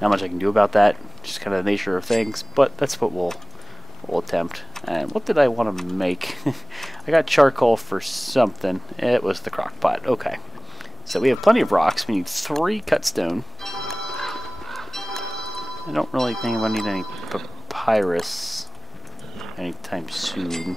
Not much I can do about that. Just kind of the nature of things, but that's what we'll we'll attempt. And what did I want to make? I got charcoal for something. It was the crock pot. Okay. So we have plenty of rocks. We need three cut stone. I don't really think I'm to need any papyrus anytime soon.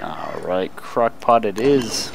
Alright, crock pot it is.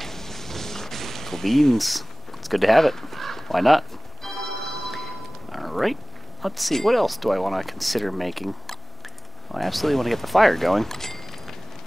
Cool beans. It's good to have it. Why not? Alright. Let's see, what else do I want to consider making? Well, I absolutely want to get the fire going.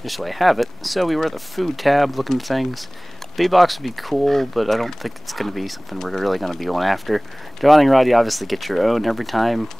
So I have it. So we were at the food tab looking things. Bee box would be cool, but I don't think it's going to be something we're really going to be going after. Divining rod, you obviously get your own every time.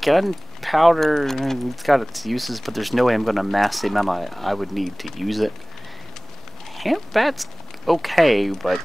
Gunpowder, it's got its uses, but there's no way I'm going to mass the amount I, I would need to use it. Ham bat's okay, but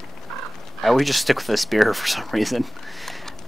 I always just stick with the spear for some reason.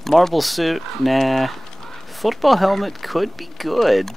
Marble suit, nah. Football helmet could be good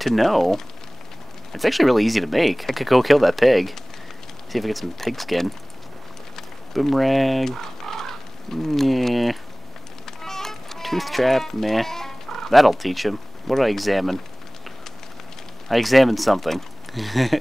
to know. It's actually really easy to make. I could go kill that pig. See if I get some pig skin. Boomerang. Nah. Tooth trap, meh. That'll teach him. What did I examine? I examined something.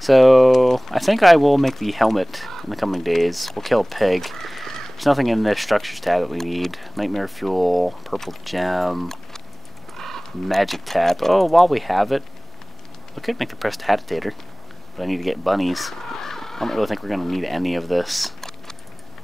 so, I think I will make the helmet in the coming days. We'll kill a pig. There's nothing in the structures tab that we need. Nightmare fuel, purple gem, magic tap. Oh, while we have it, we could make the prestidigitator, but I need to get bunnies. I don't really think we're going to need any of this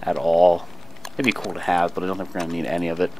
at all. It'd be cool to have, but I don't think we're going to need any of it.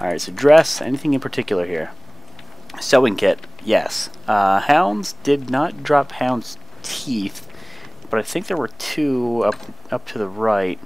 Alright, so dress, anything in particular here? Sewing kit, yes. Uh, hounds did not drop hound's teeth, but I think there were two up, up to the right.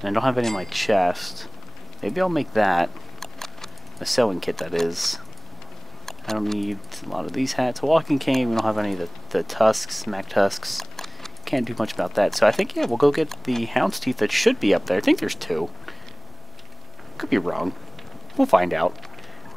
And I don't have any in my chest. Maybe I'll make that. A sewing kit, that is. I don't need a lot of these hats. A walking cane, we don't have any of the, the tusks, mac tusks. Can't do much about that. So I think, yeah, we'll go get the hound's teeth that should be up there. I think there's two. Could be wrong. We'll find out.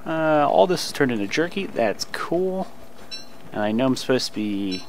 Uh, all this is turned into jerky. That's cool. And I know I'm supposed to be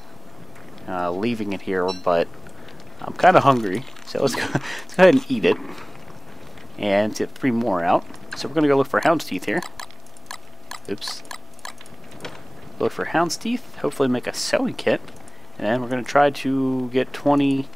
uh, leaving it here, but I'm kind of hungry. So let's go, let's go ahead and eat it. And get three more out. So we're going to go look for hound's teeth here. Oops. Look for hound's teeth. Hopefully make a sewing kit. And we're going to try to get 20,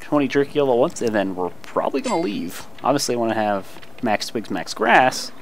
20 jerky at once. And then we're probably going to leave. Obviously I want to have max twigs, max grass.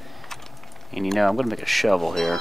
And you know, I'm going to make a shovel here.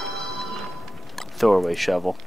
Throwaway shovel.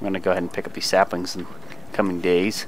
I'm going to go ahead and pick up these saplings in coming days.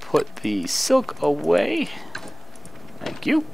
Put the silk away. Thank you.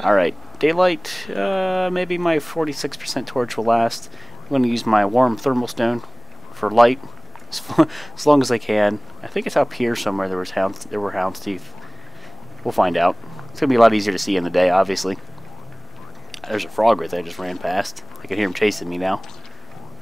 Alright, daylight. Uh, maybe my 46% torch will last. I'm going to use my warm thermal stone for light as long as I can. I think it's up here somewhere there was hounds there were hound's teeth. We'll find out. It's gonna be a lot easier to see in the day, obviously. There's a frog right there I just ran past. I can hear him chasing me now.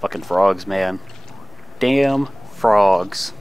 Fucking frogs, man. Damn frogs.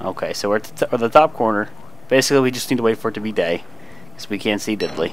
Okay, so we're at the, the top corner. Basically, we just need to wait for it to be day. Because we can't see diddly.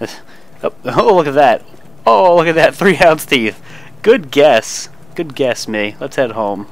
oh, oh, look at that. Oh, look at that. Three hound's teeth. Good guess. Good guess, me. Let's head home.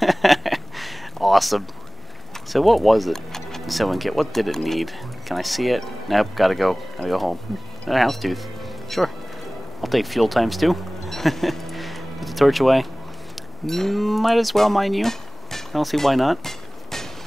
awesome. So what was it? Kit. What did it need? Can I see it? Nope. Gotta go. Gotta go home. A house tooth. Sure. I'll take fuel times two. Put the torch away. Might as well, mind you. I don't see why not.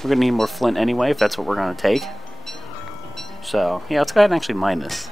We're gonna need more flint anyway, if that's what we're gonna take. So, yeah, let's go ahead and actually mine this.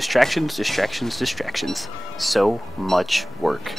Distractions, distractions, distractions. So much work.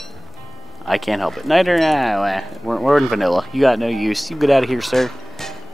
I can't help it. Neither, nah, we're, we're in vanilla. You got no use. You get out of here, sir.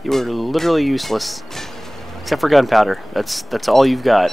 You are literally useless. Except for gunpowder. That's that's all you've got.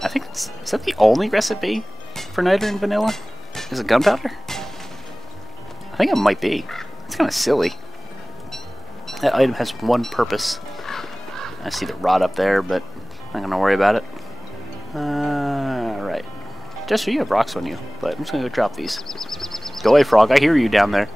I think it's, is that the only recipe for niter and vanilla? Is it gunpowder? I think it might be. It's kind of silly. That item has one purpose. I see the rod up there, but I'm not gonna worry about it. Uh, right. Just so you have rocks on you, but I'm just gonna go drop these. Go away, frog. I hear you down there.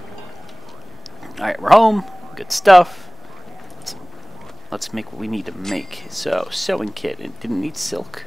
Alright, we're home. Good stuff. Let's, let's make what we need to make. So, sewing kit. It didn't need silk.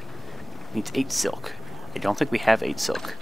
It needs eight silk. I don't think we have eight silk.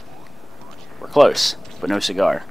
We're close, but no cigar.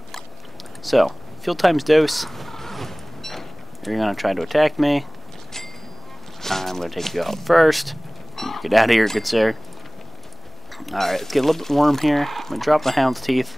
So, field times dose. You're gonna try to attack me. I'm gonna take you out first. Get out of here, good sir. Alright, let's get a little bit warm here. I'm gonna drop the hound's teeth.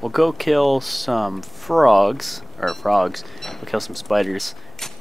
We'll go kill some frogs, or frogs. We'll kill some spiders.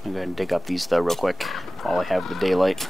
I'm going to dig up these though real quick while I have the daylight.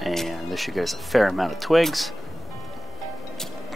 And this should get us a fair amount of twigs.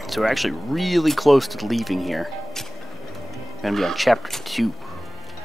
So we're actually really close to leaving here. We're going to be on chapter 2.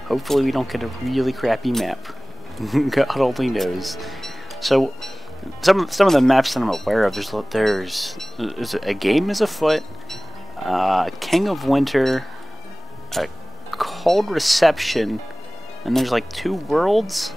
Hopefully we don't get a really crappy map. God only knows. So some some of the maps that I'm aware of, there's there's, there's a game is afoot, uh, King of Winter, a Cold Reception, and there's like two worlds.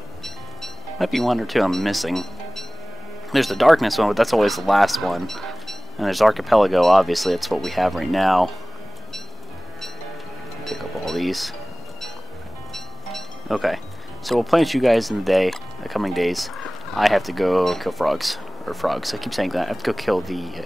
Might be one or two I'm missing. There's the Darkness one, but that's always the last one. And there's Archipelago, obviously, that's what we have right now. Pick up all these. Okay, so we'll plant you guys in the day, the coming days. I have to go kill frogs. Or frogs, I keep saying that. I have to go kill the... Uh,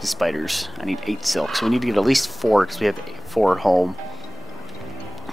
the spiders. I need eight silk, so we need to get at least four because we have four at home.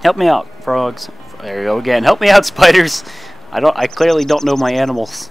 Help me out, frogs. There you go again. Help me out, spiders. I don't. I clearly don't know my animals.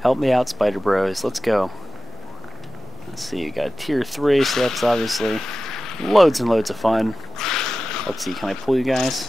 Help me out, spider bros. Let's go. Let's see. You got tier three, so that's obviously loads and loads of fun. Let's see. Can I pull you guys?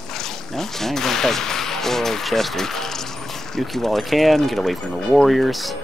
No. No. You're gonna attack poor old Chester. Yuki while I can. Get away from the warriors.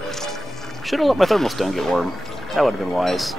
Should have let my thermal stone get warm. That would have been wise.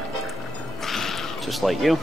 Just like you.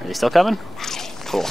Are they still coming? Cool.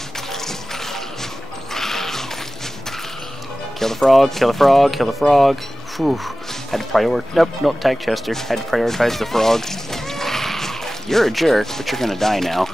Kill the frog, kill the frog, kill the frog. Whew. Had to prioritize. Nope, don't attack Chester. Had to prioritize the frog. You're a jerk, but you're gonna die now.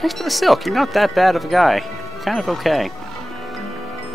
Thanks for the silk. You're not that bad of a guy. kind of okay.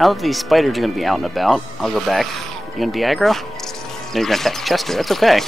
Now that these spiders are gonna be out and about, I'll go back. You gonna de-aggro? No, you're gonna attack Chester. That's okay.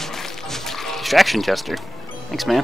Distraction Chester. Thanks, man.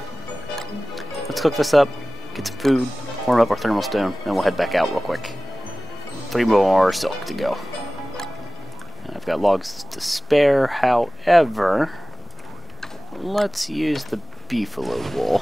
Let's cook this up, get some food, warm up our thermal stone, and we'll head back out real quick. Three more silk to go. And I've got logs to spare, however, let's use the beefalo wool.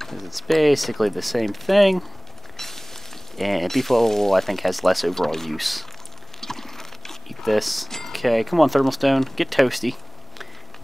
Because it's basically the same thing. And wool, I think, has less overall use. Eat this. Okay, come on, thermal stone. Get toasty.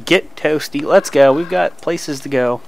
Get toasty. Let's go. We've got places to go.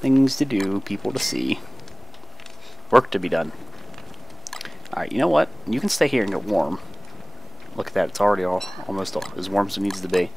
Things to do. People to see. Work to be done. Alright, you know what? You can stay here and get warm. Look at that. It's already all, almost all, as warm as it needs to be.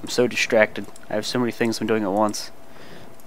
I'm so distracted. I have so many things I'm doing at once.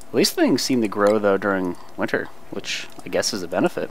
At least things seem to grow, though, during winter, which I guess is a benefit.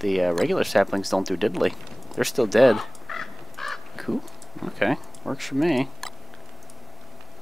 The uh, regular saplings don't do diddly. They're still dead. Cool. Okay. Works for me.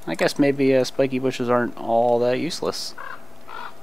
I guess maybe uh, spiky bushes aren't all that useless.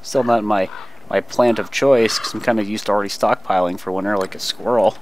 Still not my my plant of choice because I'm kind of used to already stockpiling for winter like a squirrel.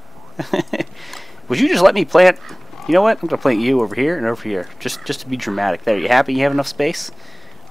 Would you just let me plant? You know what? I'm gonna plant you over here and over here, just just to be dramatic. There, you happy? You have enough space?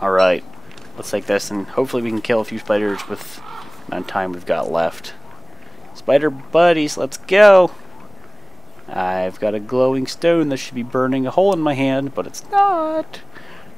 All right. Let's take this and hopefully we can kill a few spiders with the amount of time we've got left. Spider buddies, let's go. I've got a glowing stone that should be burning a hole in my hand, but it's not.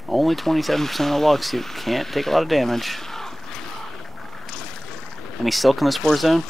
Only 27% of the log suit. Can't take a lot of damage. Any silk in this war zone?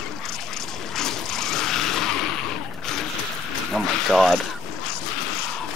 Oh my god.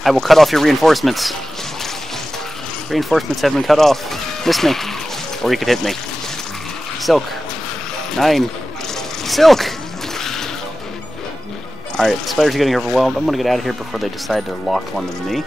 I will cut off your reinforcements. Reinforcements have been cut off. Miss me. Or you could hit me. Silk. Nine. Silk! Alright, spiders are getting overwhelmed. I'm gonna get out of here before they decide to lock on to me.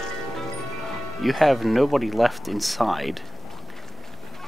You have nobody left inside.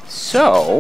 So,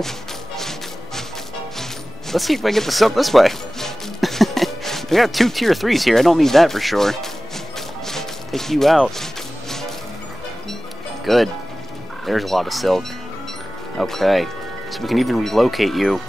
let's see if I can get the silk this way. we got two tier threes here. I don't need that for sure. Take you out. Good. There's a lot of silk. Okay. So we can even relocate you.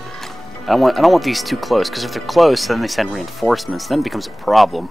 I don't want I don't want these too close, because if they're close, then they send reinforcements. Then it becomes a problem.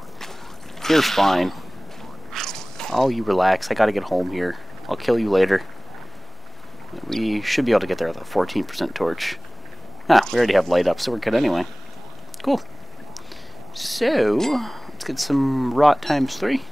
Here's fine. Oh, you relax. I gotta get home here. I'll kill you later. We should be able to get there with a 14% torch. Ah, we already have light up, so we're good anyway. Cool. So, let's get some rot times three.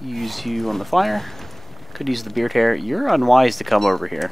Use you on the fire. Could use the beard hair. You're unwise to come over here.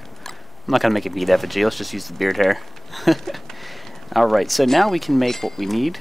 I'm not going to make a meat effigy. Let's just use the beard hair. Alright, so now we can make what we need.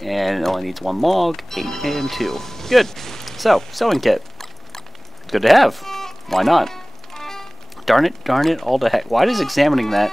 And it only needs one log, eight and two. Good. So, sewing kit. Good to have. Why not? Darn it, darn it, all the heck. Why does examining that...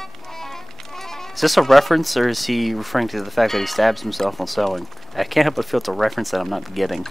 Is this a reference, or is he referring to the fact that he stabs himself while sewing? I can't help but feel it's a reference that I'm not getting.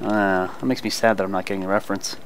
Uh, that makes me sad that I'm not getting a reference.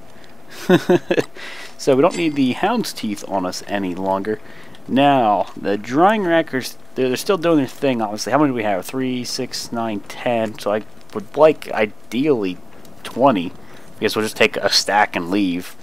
so we don't need the hound's teeth on us any longer. Now, the drying rackers, they're, they're still doing their thing, obviously. How many do we have? Three, six, nine, ten. So I would like, ideally, 20. I guess we'll just take a stack and leave.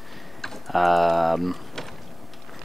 Um,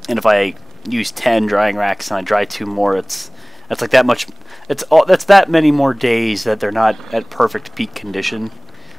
and if I use 10 drying racks and I dry two more, it's that's like that much. It's all that's that many more days that they're not at perfect peak condition.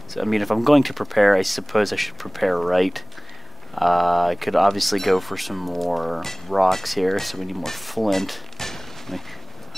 So I mean, if I'm going to prepare, I suppose I should prepare right. Uh, I could obviously go for some more rocks here, so we need more flint.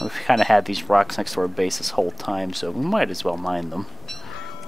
We've kind of had these rocks next to our base this whole time, so we might as well mine them.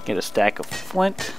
Get a stack of flint.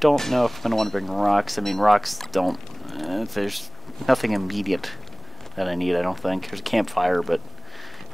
Don't know if I'm going to want to bring rocks. I mean, rocks don't... Uh, there's nothing immediate that I need, I don't think. There's a campfire, but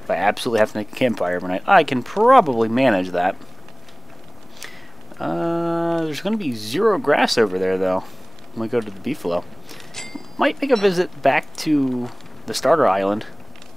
if I absolutely have to make a campfire every night, I can probably manage that. Uh, there's going to be zero grass over there, though, when we go to the beefalo. Might make a visit back to the starter island.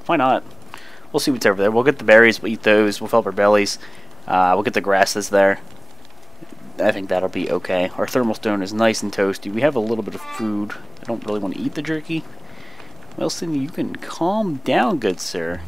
Why not? We'll see what's over there. We'll get the berries, we'll eat those, we'll fill up our bellies. Uh, we'll get the grasses there. I think that'll be okay. Our thermal stone is nice and toasty. We have a little bit of food. I don't really want to eat the jerky. Wilson, you can calm down, good sir.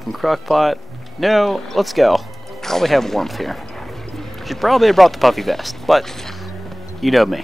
From crockpot. No, let's go. Probably have warmth here. Should probably have brought the puffy vest, but you know me.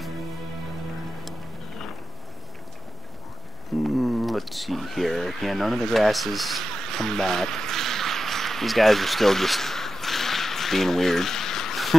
Mm, let's see here. Yeah, none of the grasses come back. These guys are still just being weird.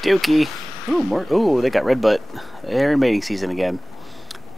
Dookie. Ooh, more. Ooh, they got red butt. They're in mating season again.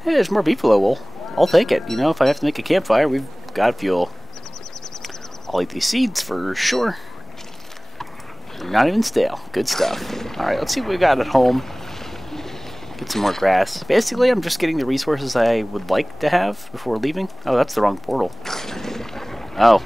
Hey, there's more beefalo wool. I'll take it. You know, if I have to make a campfire, we've got fuel. I'll eat these seeds for sure. They're not even stale. Good stuff. Alright, let's see what we got at home. Get some more grass. Basically, I'm just getting the resources I would like to have before leaving. Oh, that's the wrong portal. Oh.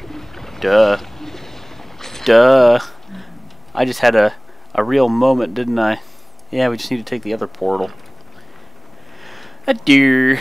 Duh. Duh. I just had a, a real moment, didn't I? Yeah, we just need to take the other portal. A deer.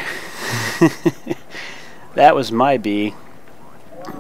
that was my bee.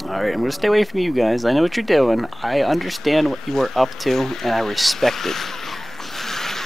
Alright, I'm going to stay away from you guys. I know what you're doing. I understand what you are up to, and I respect it.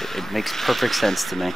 It, it makes perfect sense to me.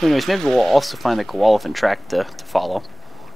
Anyways, maybe we'll also find the Koalefant track to, to follow.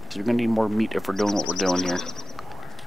Because we're going to need more meat if we're doing what we're doing here.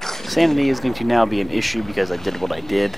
Sanity is going to now be an issue because I did what I did.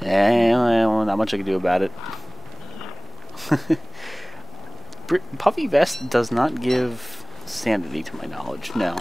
And well, not much I can do about it. Puffy Vest does not give sanity to my knowledge, no.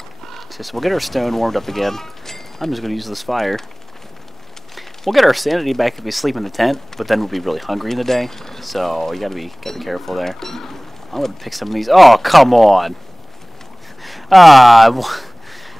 So we'll get our stone warmed up again. I'm just going to use this fire. We'll get our sanity back if we sleep in the tent, but then we'll be really hungry in the day. So you gotta be gotta be careful there. I'm gonna pick some of these. Oh, come on! Ah,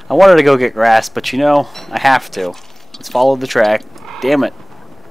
I wanted to go get grass, but you know, I have to. Let's follow the track. Damn it.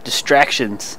Distractions.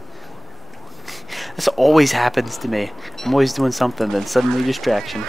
this always happens to me. I'm always doing something, then suddenly distraction.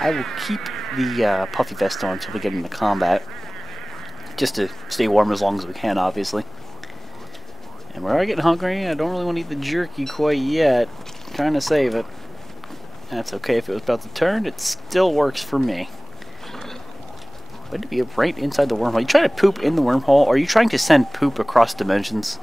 I will keep the uh, puffy vest on until we get into combat. Just to stay warm as long as we can, obviously. And we're getting hungry. I don't really want to eat the jerky quite yet. I'm trying to save it. That's okay. If it was about to turn, it still works for me. Would it be right inside the wormhole? Are you trying to poop in the wormhole? Or are you trying to send poop across dimensions?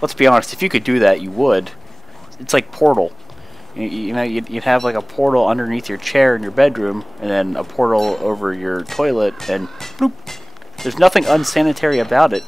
Let's be honest. If you could do that, you would. It's like Portal. You, you know, you'd, you'd have like a portal underneath your chair in your bedroom, and then a portal over your toilet, and bloop. There's nothing unsanitary about it.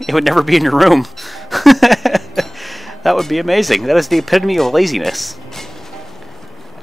it would never be in your room. that would be amazing. That is the epitome of laziness.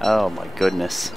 Oh my goodness.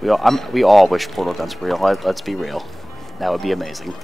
We all, I'm, we all wish portal guns were real. Let, let's be real. That would be amazing.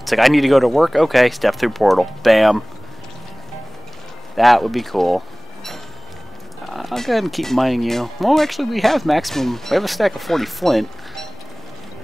It's like, I need to go to work. Okay, step through portal. Bam. That would be cool. I'll go ahead and keep mining you. Well, actually, we have maximum. We have a stack of 40 flint.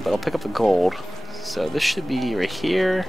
But I'll pick up the gold. So this should be right here.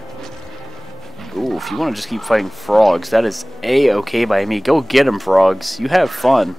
Ooh, if you want to just keep fighting frogs, that is a-okay by me. Go get them, frogs. You have fun.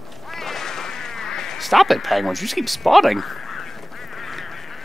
Stop it, penguins. You just keep spotting.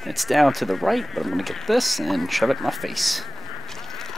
It's down to the right, but I'm going to get this and shove it in my face.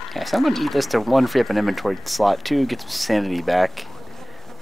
Okay, so I'm going to eat this to one, free up an inventory slot, two, get some sanity back.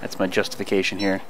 That's my justification here.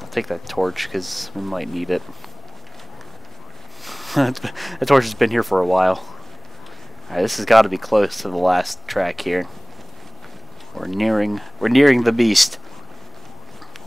I'll take that torch because we might need it. the torch has been here for a while. Alright, this has got to be close to the last track here. We're nearing we're nearing the beast.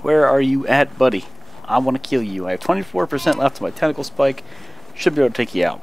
Where are you at, buddy? I want to kill you. I have 24% left of my tentacle spike. Should be able to take you out.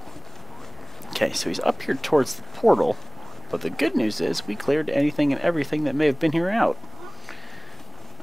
Okay, so he's up here towards the portal. But the good news is we cleared anything and everything that may have been here out.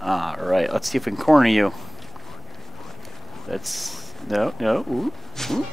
Ah, Alright, let's see if we can corner you. That's... No, no. Ooh, ooh.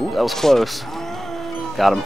Ooh, that was close. Got him.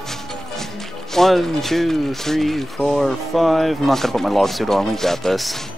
One, two, three, four, five. I'm not to put my log suit on. We got this.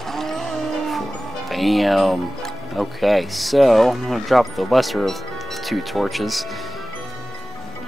Bam. Okay, so I'm to drop the lesser of two torches.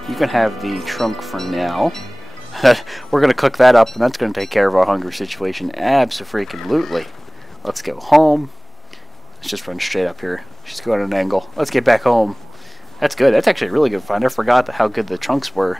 You can have the trunk for now. We're going to cook that up, and that's going to take care of our hunger situation abso-freaking-lutely. Let's go home. Let's just run straight up here. Just go at an angle. Let's get back home. That's good. That's actually a really good find. I forgot how good the trunks were.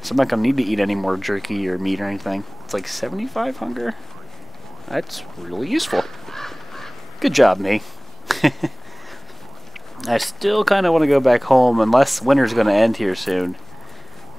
So I'm not going to need to eat any more jerky or meat or anything. It's like 75 hunger. That's really useful. Good job, me. I still kind of want to go back home unless winter's going to end here soon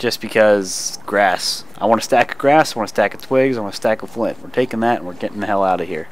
just because grass. I want a stack of grass, I want a stack of twigs, I want a stack of flint. We're taking that and we're getting the hell out of here.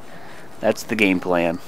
That's the game plan.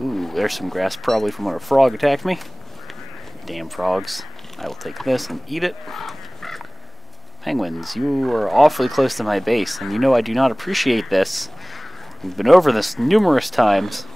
Ooh, there's some grass probably from when a frog attacked me. Damn frogs. I will take this and eat it. Penguins, you are awfully close to my base, and you know I do not appreciate this. We've been over this numerous times.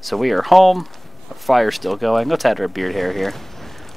So we are home. Our fire's still going. Let's add our beard hair here.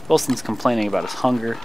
Wilson's complaining about his hunger.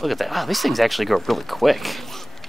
Look at that. Wow, these things actually grow really quick.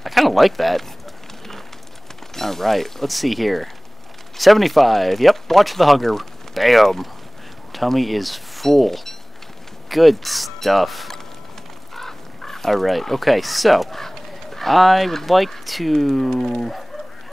I kind of like that. Alright, let's see here. 75. Yep, watch the hunger. Bam. Tummy is full. Good stuff. Alright, okay, so. I would like to...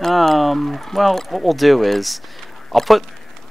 Um, well, what we'll do is... I'll put...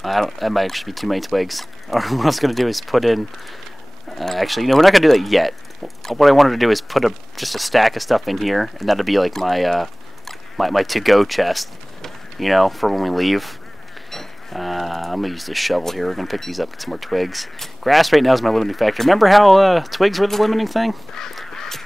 I don't... That might actually be too many twigs. Or what I was going to do is put in... Uh, actually, you know, we're not going to do that yet. What I wanted to do is put a just a stack of stuff in here, and that'll be like my uh, my, my to-go chest, you know, for when we leave. Uh, I'm going to use this shovel here. We're going to pick these up, get some more twigs. Grass right now is my limiting factor. Remember how uh, twigs were the limiting thing?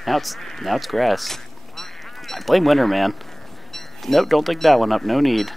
Now it's now it's grass. I blame winter, man. Nope, don't think that one up. No need.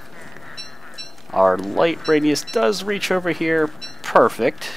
Our light radius does reach over here. Perfect.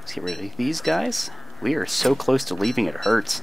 Let's get rid of these guys. We are so close to leaving, it hurts.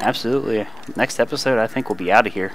Absolutely. Next episode, I think we'll be out of here.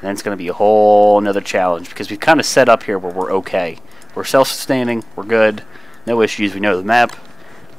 then it's going to be a whole another challenge because we've kind of set up here where we're okay. We're self-sustaining. We're good. No issues. We know the map.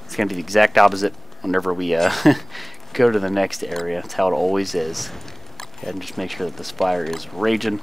It's going to be the exact opposite whenever we uh, go to the next area. That's how it always is. Go ahead and just make sure that this fire is raging.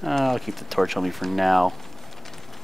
Uh, I'll keep the torch on me for now.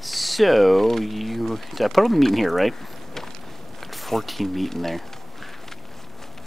So, you... Did I put all the meat in here, right? Got 14 meat in there.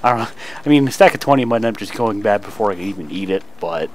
I don't know. I mean, a stack of 20 might end up just going bad before I can even eat it, but...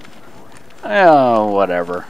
Oh, whatever.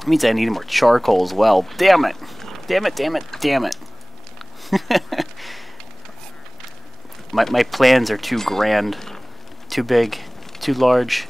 It means I need more charcoal as well. Damn it! Damn it, damn it, damn it. my, my plans are too grand. Too big. Too large.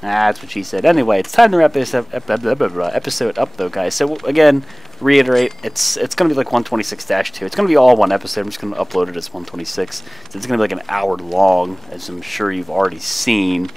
That's what she said. Anyway, it's time to wrap this episode up, though, guys. So again, reiterate, it's it's gonna be like 126-2. It's gonna be all one episode. I'm just gonna upload it as 126. So it's gonna be like an hour long, as I'm sure you've already seen.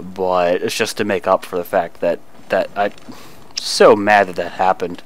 But it's just to make up for the fact that that I'm so mad that that happened.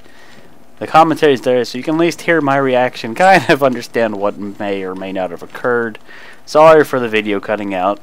the commentary's there, so you can at least hear my reaction, kind of understand what may or may not have occurred. Sorry for the video cutting out.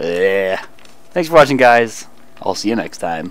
Yeah. Thanks for watching, guys. I'll see you next time.